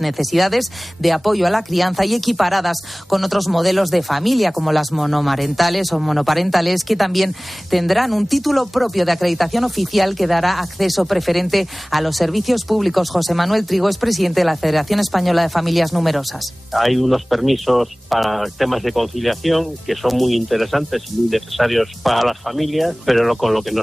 necesidades de apoyo a la crianza y equiparadas con otros modelos de familia, como las monomarentales o monoparentales que también tendrán un título propio de acreditación oficial que dará acceso preferente a los servicios públicos. José Manuel Trigo es presidente de la Federación Española de Familias Numerosas. Hay unos permisos para temas de conciliación que son muy interesantes y muy necesarios para las familias, pero con lo que no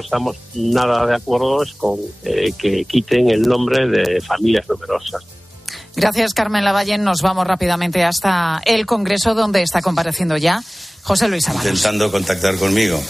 estamos nada de acuerdo es con eh, que quiten el nombre de familias numerosas. Gracias, Carmen Lavalle. Nos vamos rápidamente hasta el Congreso, donde está compareciendo ya José Luis Ábalos. Intentando contactar conmigo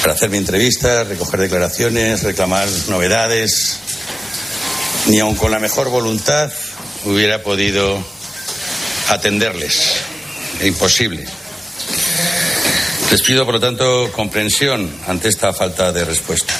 para hacer mi entrevista, recoger declaraciones, reclamar novedades. Ni aun con la mejor voluntad hubiera podido atenderles. Imposible. Les pido, por lo tanto, comprensión ante esta falta de respuesta.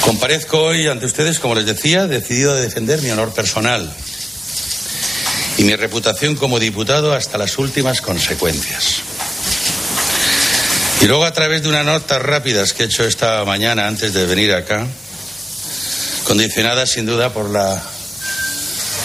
Comparezco hoy ante ustedes, como les decía, decidido a defender mi honor personal y mi reputación como diputado hasta las últimas consecuencias. Y luego a través de unas notas rápidas que he hecho esta mañana antes de venir acá, condicionadas sin duda por la,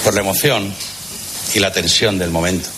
por la emoción y la tensión del momento.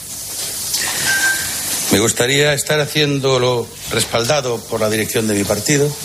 Me gustaría estar haciéndolo respaldado por la dirección de mi partido.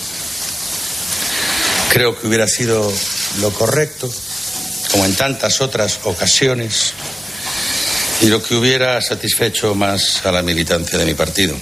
Creo que hubiera sido lo correcto, como en tantas otras ocasiones, y lo que hubiera satisfecho más a la militancia de mi partido.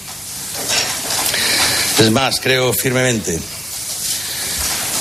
Es más, creo firmemente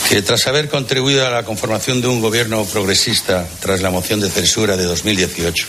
que tras haber contribuido a la conformación de un gobierno progresista tras la moción de censura de 2018,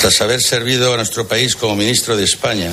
tras haber servido a nuestro país como ministro de España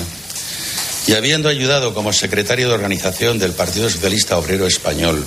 y habiendo ayudado como secretario de organización del Partido Socialista Obrero Español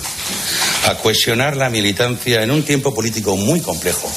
a cohesionar la militancia en un tiempo político muy complejo,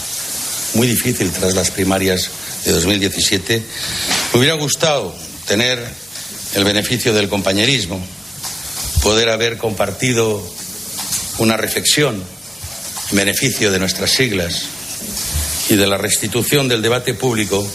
muy difícil tras las primarias de 2017, me hubiera gustado tener el beneficio del compañerismo, poder haber compartido una reflexión en beneficio de nuestras siglas y de la restitución del debate público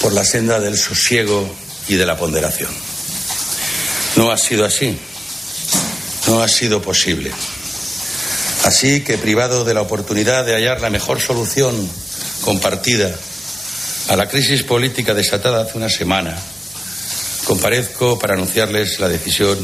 por la senda del sosiego y de la ponderación. No ha sido así. No ha sido posible. Así que, privado de la oportunidad de hallar la mejor solución compartida a la crisis política desatada hace una semana, comparezco para anunciarles la decisión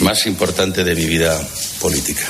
más importante de mi vida política.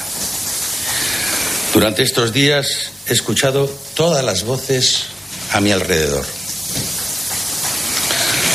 Durante estos días he escuchado todas las voces a mi alrededor.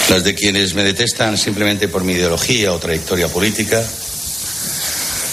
Las de quienes me detestan simplemente por mi ideología o trayectoria política,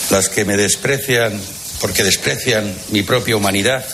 las que me desprecian porque desprecian mi propia humanidad,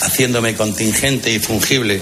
haciéndome contingente y fungible,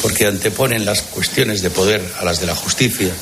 porque anteponen las cuestiones de poder a las de la justicia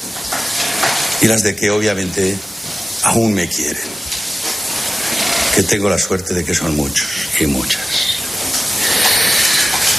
y las de que obviamente aún me quieren, que tengo la suerte de que son muchos y muchas.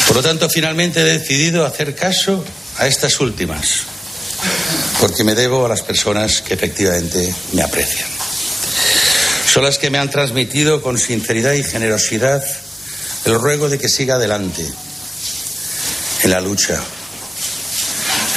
Por lo tanto, finalmente he decidido hacer caso a estas últimas, porque me debo a las personas que efectivamente me aprecian. Son las que me han transmitido con sinceridad y generosidad el ruego de que siga adelante en la lucha,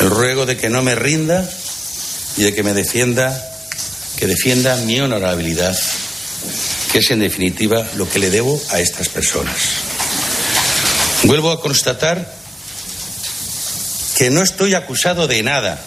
el ruego de que no me rinda y de que me defienda, que defienda mi honorabilidad, que es en definitiva lo que le debo a estas personas. Vuelvo a constatar que no estoy acusado de nada,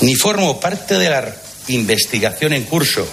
ni formo parte de la investigación en curso,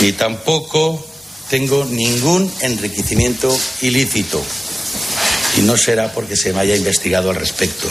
ni tampoco tengo ningún enriquecimiento ilícito, y no será porque se me haya investigado al respecto.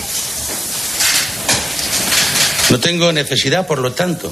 No tengo necesidad, por lo tanto,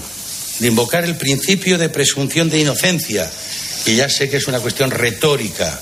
de invocar el principio de presunción de inocencia, y ya sé que es una cuestión retórica,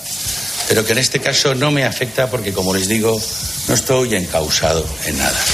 pero que en este caso no me afecta porque, como les digo, no estoy encausado en nada.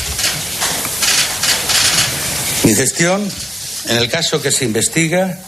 Mi gestión, en el caso que se investiga,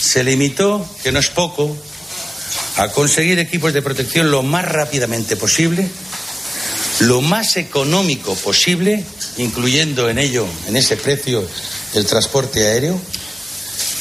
se limitó, que no es poco, a conseguir equipos de protección lo más rápidamente posible, lo más económico posible, incluyendo en ello, en ese precio, el transporte aéreo,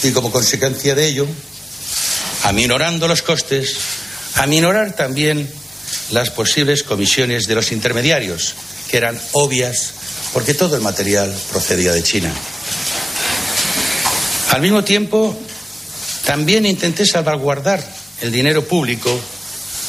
y como consecuencia de ello, aminorando los costes, aminorar también las posibles comisiones de los intermediarios, que eran obvias porque todo el material procedía de China. Al mismo tiempo, también intenté salvaguardar el dinero público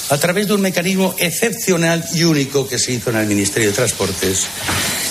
a través de un mecanismo excepcional y único que se hizo en el Ministerio de Transportes,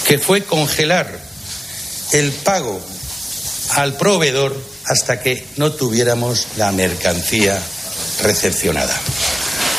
que fue congelar el pago al proveedor hasta que no tuviéramos la mercancía recepcionada,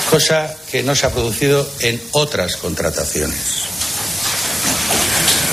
cosa que no se ha producido en otras contrataciones.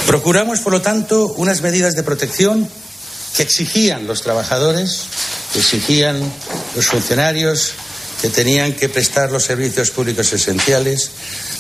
Procuramos, por lo tanto, unas medidas de protección que exigían los trabajadores, que exigían los funcionarios, que tenían que prestar los servicios públicos esenciales,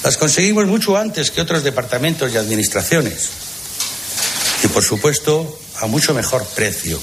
las conseguimos mucho antes que otros departamentos y administraciones. Y, por supuesto, a mucho mejor precio.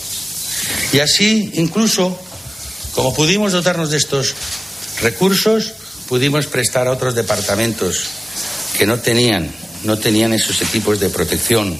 Y así, incluso, como pudimos dotarnos de estos recursos, pudimos prestar a otros departamentos que no tenían, no tenían esos equipos de protección,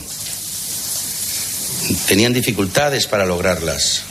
tenían dificultades para lograrlas.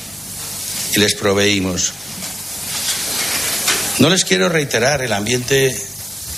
Y les proveímos. No les quiero reiterar el ambiente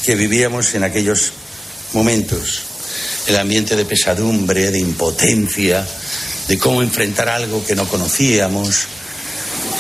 que vivíamos en aquellos momentos, el ambiente de pesadumbre, de impotencia, de cómo enfrentar algo que no conocíamos,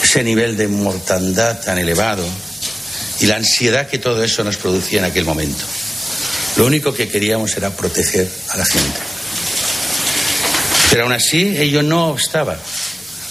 ese nivel de mortandad tan elevado. Y la ansiedad que todo eso nos producía en aquel momento. Lo único que queríamos era proteger a la gente. Pero aún así ello no obstaba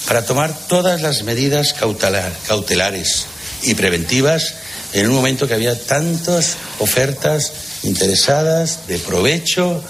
para tomar todas las medidas cautelar, cautelares y preventivas en un momento que había tantas ofertas interesadas de provecho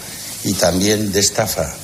y también de estafa.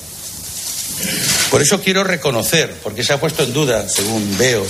Por eso quiero reconocer, porque se ha puesto en duda, según veo,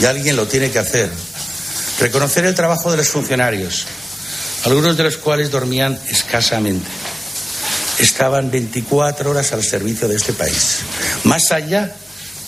y alguien lo tiene que hacer, reconocer el trabajo de los funcionarios, algunos de los cuales dormían escasamente. Estaban 24 horas al servicio de este país, más allá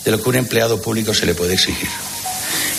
de lo que un empleado público se le puede exigir.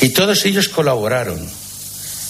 Y todos ellos colaboraron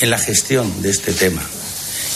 en la gestión de este tema.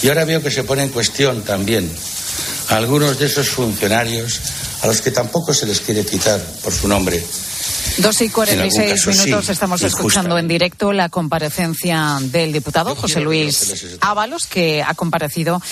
Y ahora veo que se pone en cuestión también a algunos de esos funcionarios a los que tampoco se les quiere citar por su nombre. Dos y cuarenta y seis minutos estamos escuchando en directo la comparecencia del diputado José Luis Ábalos, que ha comparecido,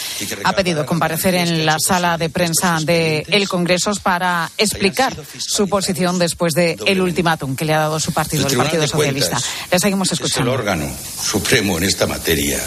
ha pedido comparecer en la sala de prensa del Congreso para explicar su posición después del el ultimátum que le ha dado su partido, el, Partido Socialista. Le seguimos escuchando. Es el órgano supremo en esta materia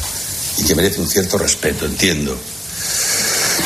y que merece un cierto respeto, entiendo.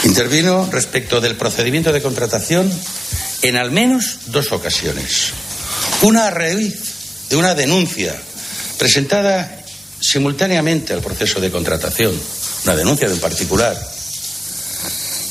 Intervino respecto del procedimiento de contratación en al menos dos ocasiones. Una raíz de una denuncia presentada simultáneamente al proceso de contratación, una denuncia de un particular.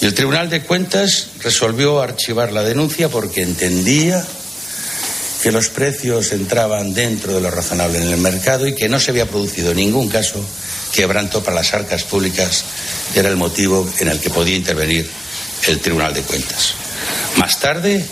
Y el Tribunal de Cuentas resolvió archivar la denuncia porque entendía que los precios entraban dentro de lo razonable en el mercado y que no se había producido ningún caso quebranto para las arcas públicas, era el motivo en el que podía intervenir el Tribunal de Cuentas. Más tarde,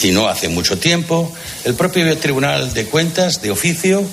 y no hace mucho tiempo, el propio Tribunal de Cuentas, de oficio,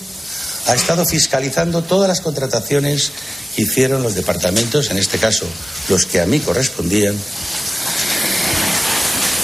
ha estado fiscalizando todas las contrataciones que hicieron los departamentos, en este caso los que a mí correspondían,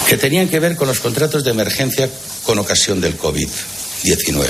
que tenían que ver con los contratos de emergencia con ocasión del COVID-19.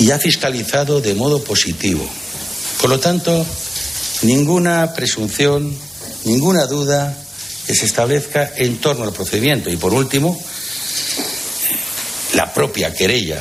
Y ha fiscalizado de modo positivo por lo tanto, ninguna presunción, ninguna duda que se establezca en torno al procedimiento. Y por último, la propia querella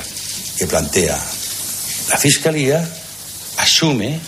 que plantea la Fiscalía asume,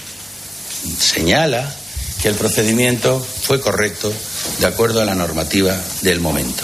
señala que el procedimiento fue correcto de acuerdo a la normativa del momento.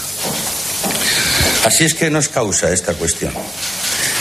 Así es que nos causa esta cuestión.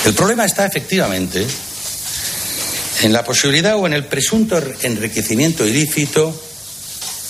El problema está efectivamente en la posibilidad o en el presunto enriquecimiento ilícito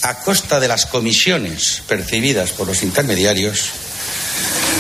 a costa de las comisiones percibidas por los intermediarios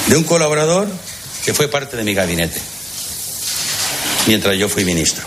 de un colaborador que fue parte de mi gabinete mientras yo fui ministro.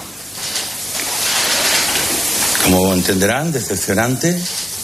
Como entenderán, decepcionante,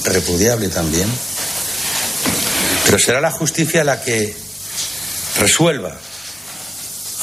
repudiable también, pero será la justicia la que resuelva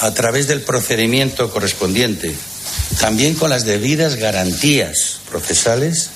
a través del procedimiento correspondiente, también con las debidas garantías procesales,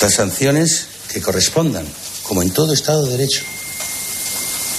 las sanciones que correspondan, como en todo Estado de Derecho.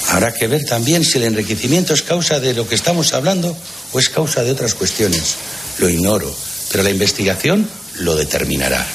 Habrá que ver también si el enriquecimiento es causa de lo que estamos hablando o es causa de otras cuestiones. Lo ignoro, pero la investigación lo determinará.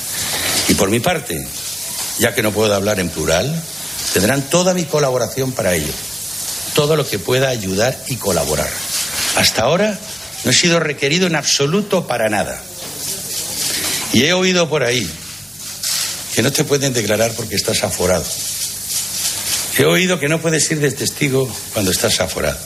Y por mi parte, ya que no puedo hablar en plural, tendrán toda mi colaboración para ello. Todo lo que pueda ayudar y colaborar. Hasta ahora no he sido requerido en absoluto para nada. Y he oído por ahí que no te pueden declarar porque estás aforado. He oído que no puedes ir de testigo cuando estás aforado.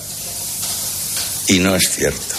Y no es cierto.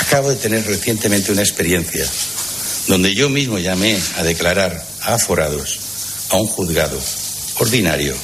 Acabo de tener recientemente una experiencia donde yo mismo llamé a declarar a aforados a un juzgado ordinario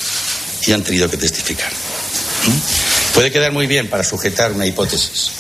y han tenido que testificar. ¿Mm? Puede quedar muy bien para sujetar una hipótesis,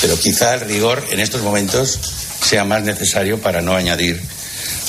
pero quizá el rigor en estos momentos sea más necesario para no añadir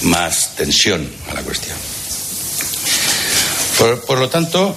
más tensión a la cuestión. Por, lo tanto,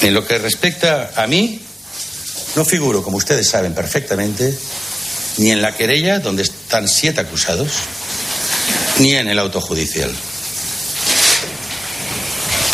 en lo que respecta a mí, no figuro, como ustedes saben perfectamente, ni en la querella, donde están siete acusados, ni en el autojudicial.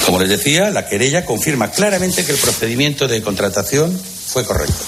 Como les decía, la querella confirma claramente que el procedimiento de contratación fue correcto.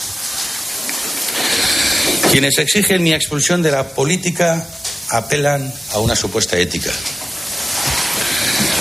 Quienes exigen mi expulsión de la política apelan a una supuesta ética,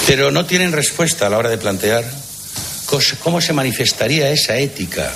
pero no tienen respuesta a la hora de plantear cómo se manifestaría esa ética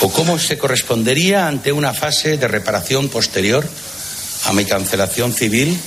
o cómo se correspondería ante una fase de reparación posterior a mi cancelación civil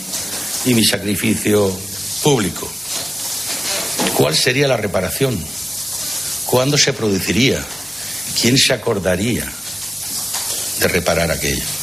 y mi sacrificio público. ¿Cuál sería la reparación? ¿Cuándo se produciría? ¿Quién se acordaría de reparar aquello?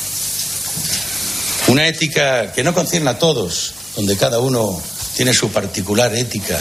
Una ética que no concierne a todos, donde cada uno tiene su particular ética,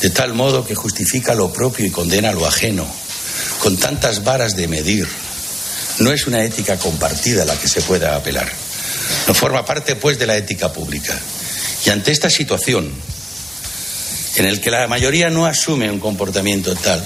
de tal modo que justifica lo propio y condena lo ajeno, con tantas varas de medir. No es una ética compartida a la que se pueda apelar. No forma parte, pues, de la ética pública. Y ante esta situación, en el que la mayoría no asume un comportamiento tal,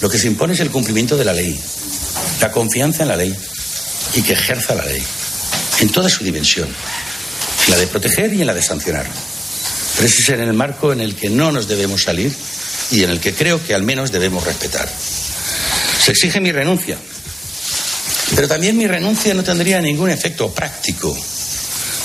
lo que se impone es el cumplimiento de la ley, la confianza en la ley y que ejerza la ley, en toda su dimensión, en la de proteger y en la de sancionar. Pero ese es en el marco en el que no nos debemos salir y en el que creo que al menos debemos respetar. Se exige mi renuncia, pero también mi renuncia no tendría ningún efecto práctico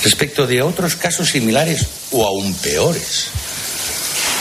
respecto de otros casos similares o aún peores.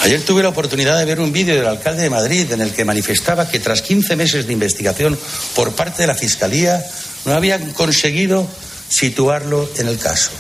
Ayer tuve la oportunidad de ver un vídeo del alcalde de Madrid en el que manifestaba que tras 15 meses de investigación por parte de la Fiscalía no habían conseguido situarlo en el caso.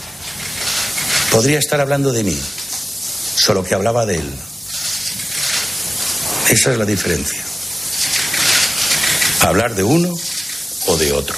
Podría estar hablando de mí, solo que hablaba de él. Esa es la diferencia. Hablar de uno o de otro.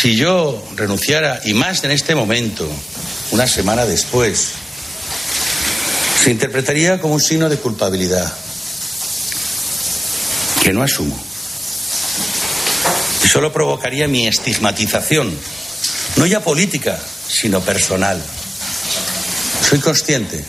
Si yo renunciara, y más en este momento, una semana después, se interpretaría como un signo de culpabilidad que no asumo. Solo provocaría mi estigmatización, no ya política, sino personal. Soy consciente,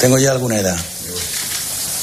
tengo ya alguna edad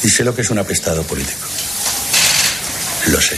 y sé lo que es un apestado político. Lo sé.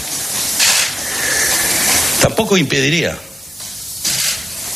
Tampoco impediría,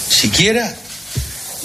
siquiera,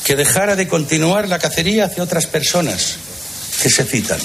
que dejara de continuar la cacería hacia otras personas que se citan.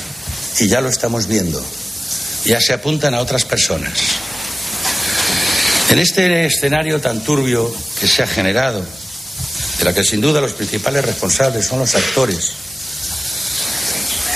Y ya lo estamos viendo. Ya se apuntan a otras personas. En este escenario tan turbio que se ha generado, de la que sin duda los principales responsables son los actores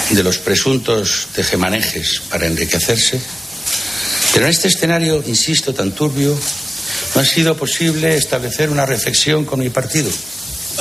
de los presuntos tejemanejes para enriquecerse. Pero en este escenario, insisto, tan turbio, no ha sido posible establecer una reflexión con mi partido,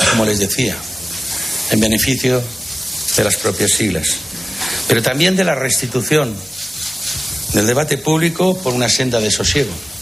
como les decía, en beneficio de las propias siglas, pero también de la restitución del debate público por una senda de sosiego.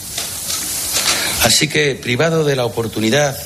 Así que, privado de la oportunidad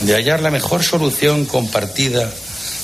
de hallar la mejor solución compartida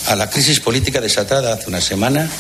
a la crisis política desatada hace una semana,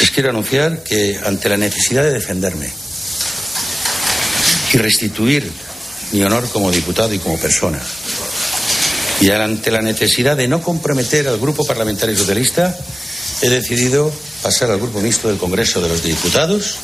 les quiero anunciar que ante la necesidad de defenderme y restituir mi honor como diputado y como persona, y ante la necesidad de no comprometer al Grupo Parlamentario Socialista, he decidido pasar al Grupo Mixto del Congreso de los Diputados,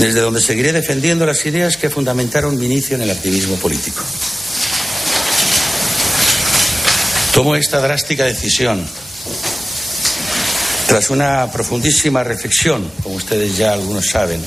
desde donde seguiré defendiendo las ideas que fundamentaron mi inicio en el activismo político. Tomo esta drástica decisión tras una profundísima reflexión, como ustedes ya algunos saben,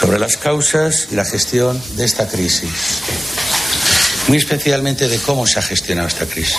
sobre las causas y la gestión de esta crisis, muy especialmente de cómo se ha gestionado esta crisis.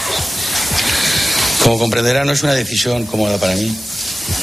Como comprenderá, no es una decisión cómoda para mí,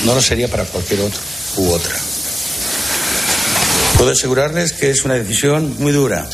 no lo sería para cualquier otro u otra. Puedo asegurarles que es una decisión muy dura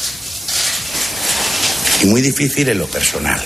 y muy difícil en lo personal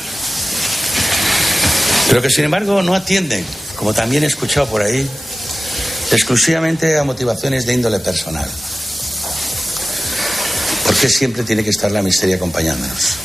pero que sin embargo no atienden, como también he escuchado por ahí, exclusivamente a motivaciones de índole personal. ¿Por qué siempre tiene que estar la miseria acompañándonos?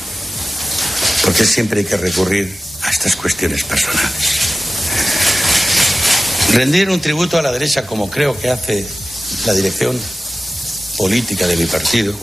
¿Por qué siempre hay que recurrir a estas cuestiones personales? Rendir un tributo a la derecha, como creo que hace la dirección política de mi partido,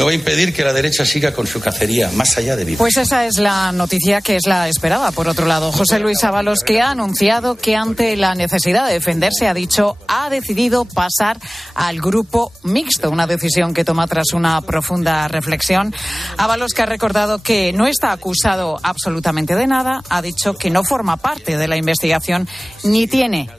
no va a impedir que la derecha siga con su cacería más allá de vivir. Pues esa es la noticia que es la esperada. Por otro lado, José Luis Ábalos, que ha anunciado que ante la necesidad de defenderse, ha dicho, ha decidido pasar al grupo mixto, una decisión que toma tras una profunda reflexión. Ábalos, que ha recordado que no está acusado absolutamente de nada, ha dicho que no forma parte de la investigación ni tiene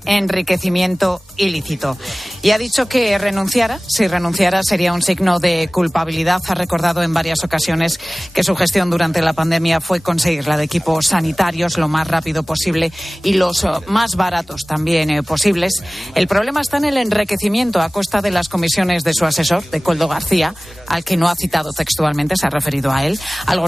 enriquecimiento ilícito. Y ha dicho que renunciara, si renunciara sería un signo de culpabilidad ha recordado en varias ocasiones que su gestión durante la pandemia fue conseguir la de equipos sanitarios lo más rápido posible y los eh, más baratos también eh, posibles. El problema está en el enriquecimiento a costa de las comisiones de su asesor, de Coldo García, al que no ha citado textualmente, se ha referido a él. Algo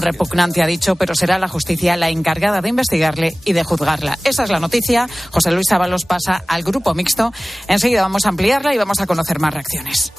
repugnante ha dicho, pero será la justicia la encargada de investigarle y de juzgarla. Esa es la noticia. José Luis Ábalos pasa al grupo mixto. Enseguida vamos a ampliarla y vamos a conocer más reacciones.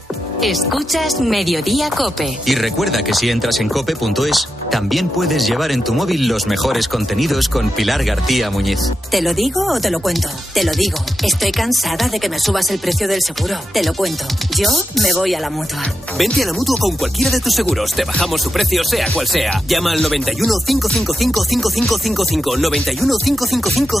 Escuchas Mediodía Cope. Y recuerda que si entras en cope.es, también puedes llevar en tu móvil los mejores contenidos con Pilar García Muñiz. ¿Te lo digo o te lo cuento? Te lo digo. Estoy cansada de que me subas el precio del seguro. Te lo cuento. Yo me voy a la mutua. Vente a la mutua con cualquiera de tus seguros. Te bajamos su precio, sea cual sea. Llama al 91 555 5555. 91 555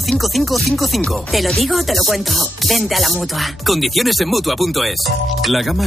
5555. Te lo digo o te lo cuento. Vente a la mutua. Condiciones en mutua.es. La gama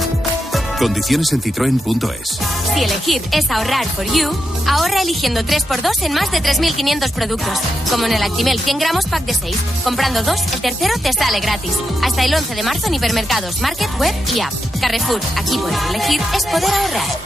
Condiciones en citroen.es. Si elegir es ahorrar for you, ahorra eligiendo 3x2 en más de 3.500 productos. Como en el Actimel 100 gramos pack de 6. Comprando dos, el tercero te sale gratis. Hasta el 11 de marzo en hipermercados, market, web y app. Carrefour, aquí poder elegir es poder ahorrar.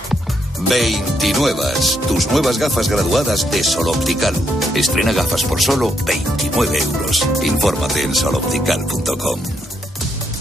29. Tus nuevas gafas graduadas de Sol Optical. Estrena gafas por solo 29 euros. Infórmate en soloptical.com.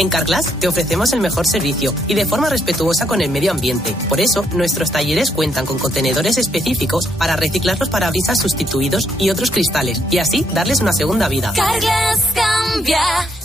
En Carglass te ofrecemos el mejor servicio y de forma respetuosa con el medio ambiente. Por eso, nuestros talleres cuentan con contenedores específicos para reciclar los parabrisas sustituidos y otros cristales y así darles una segunda vida. Carglass cambia,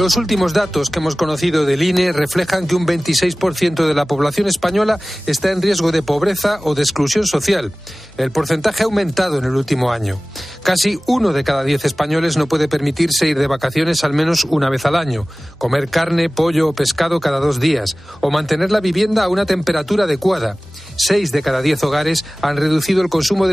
Los últimos datos que hemos conocido del INE reflejan que un 26% de la población española está en riesgo de pobreza o de exclusión social. El porcentaje ha aumentado en el último año. Casi uno de cada diez españoles no puede permitirse ir de vacaciones al menos una vez al año, comer carne, pollo o pescado cada dos días, o mantener la vivienda a una temperatura adecuada. Seis de cada diez hogares han reducido el consumo de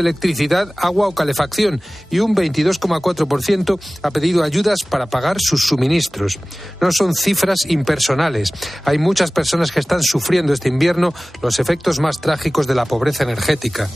electricidad, agua o calefacción y un 22,4% ha pedido ayudas para pagar sus suministros. No son cifras impersonales. Hay muchas personas que están sufriendo este invierno los efectos más trágicos de la pobreza energética.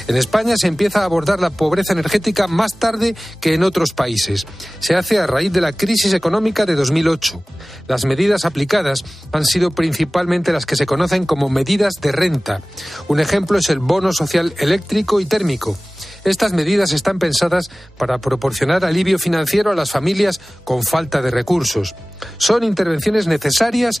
En España se empieza a abordar la pobreza energética más tarde que en otros países. Se hace a raíz de la crisis económica de 2008. Las medidas aplicadas han sido principalmente las que se conocen como medidas de renta. Un ejemplo es el bono social eléctrico y térmico. Estas medidas están pensadas para proporcionar alivio financiero a las familias con falta de recursos. Son intervenciones necesarias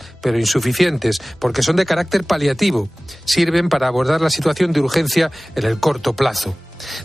pero insuficientes porque son de carácter paliativo. Sirven para abordar la situación de urgencia en el corto plazo.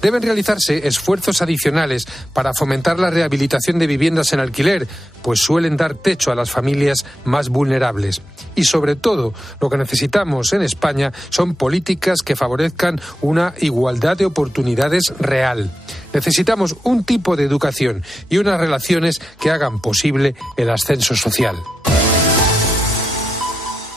Deben realizarse esfuerzos adicionales para fomentar la rehabilitación de viviendas en alquiler, pues suelen dar techo a las familias más vulnerables. Y sobre todo, lo que necesitamos en España son políticas que favorezcan una igualdad de oportunidades real. Necesitamos un tipo de educación y unas relaciones que hagan posible el ascenso social.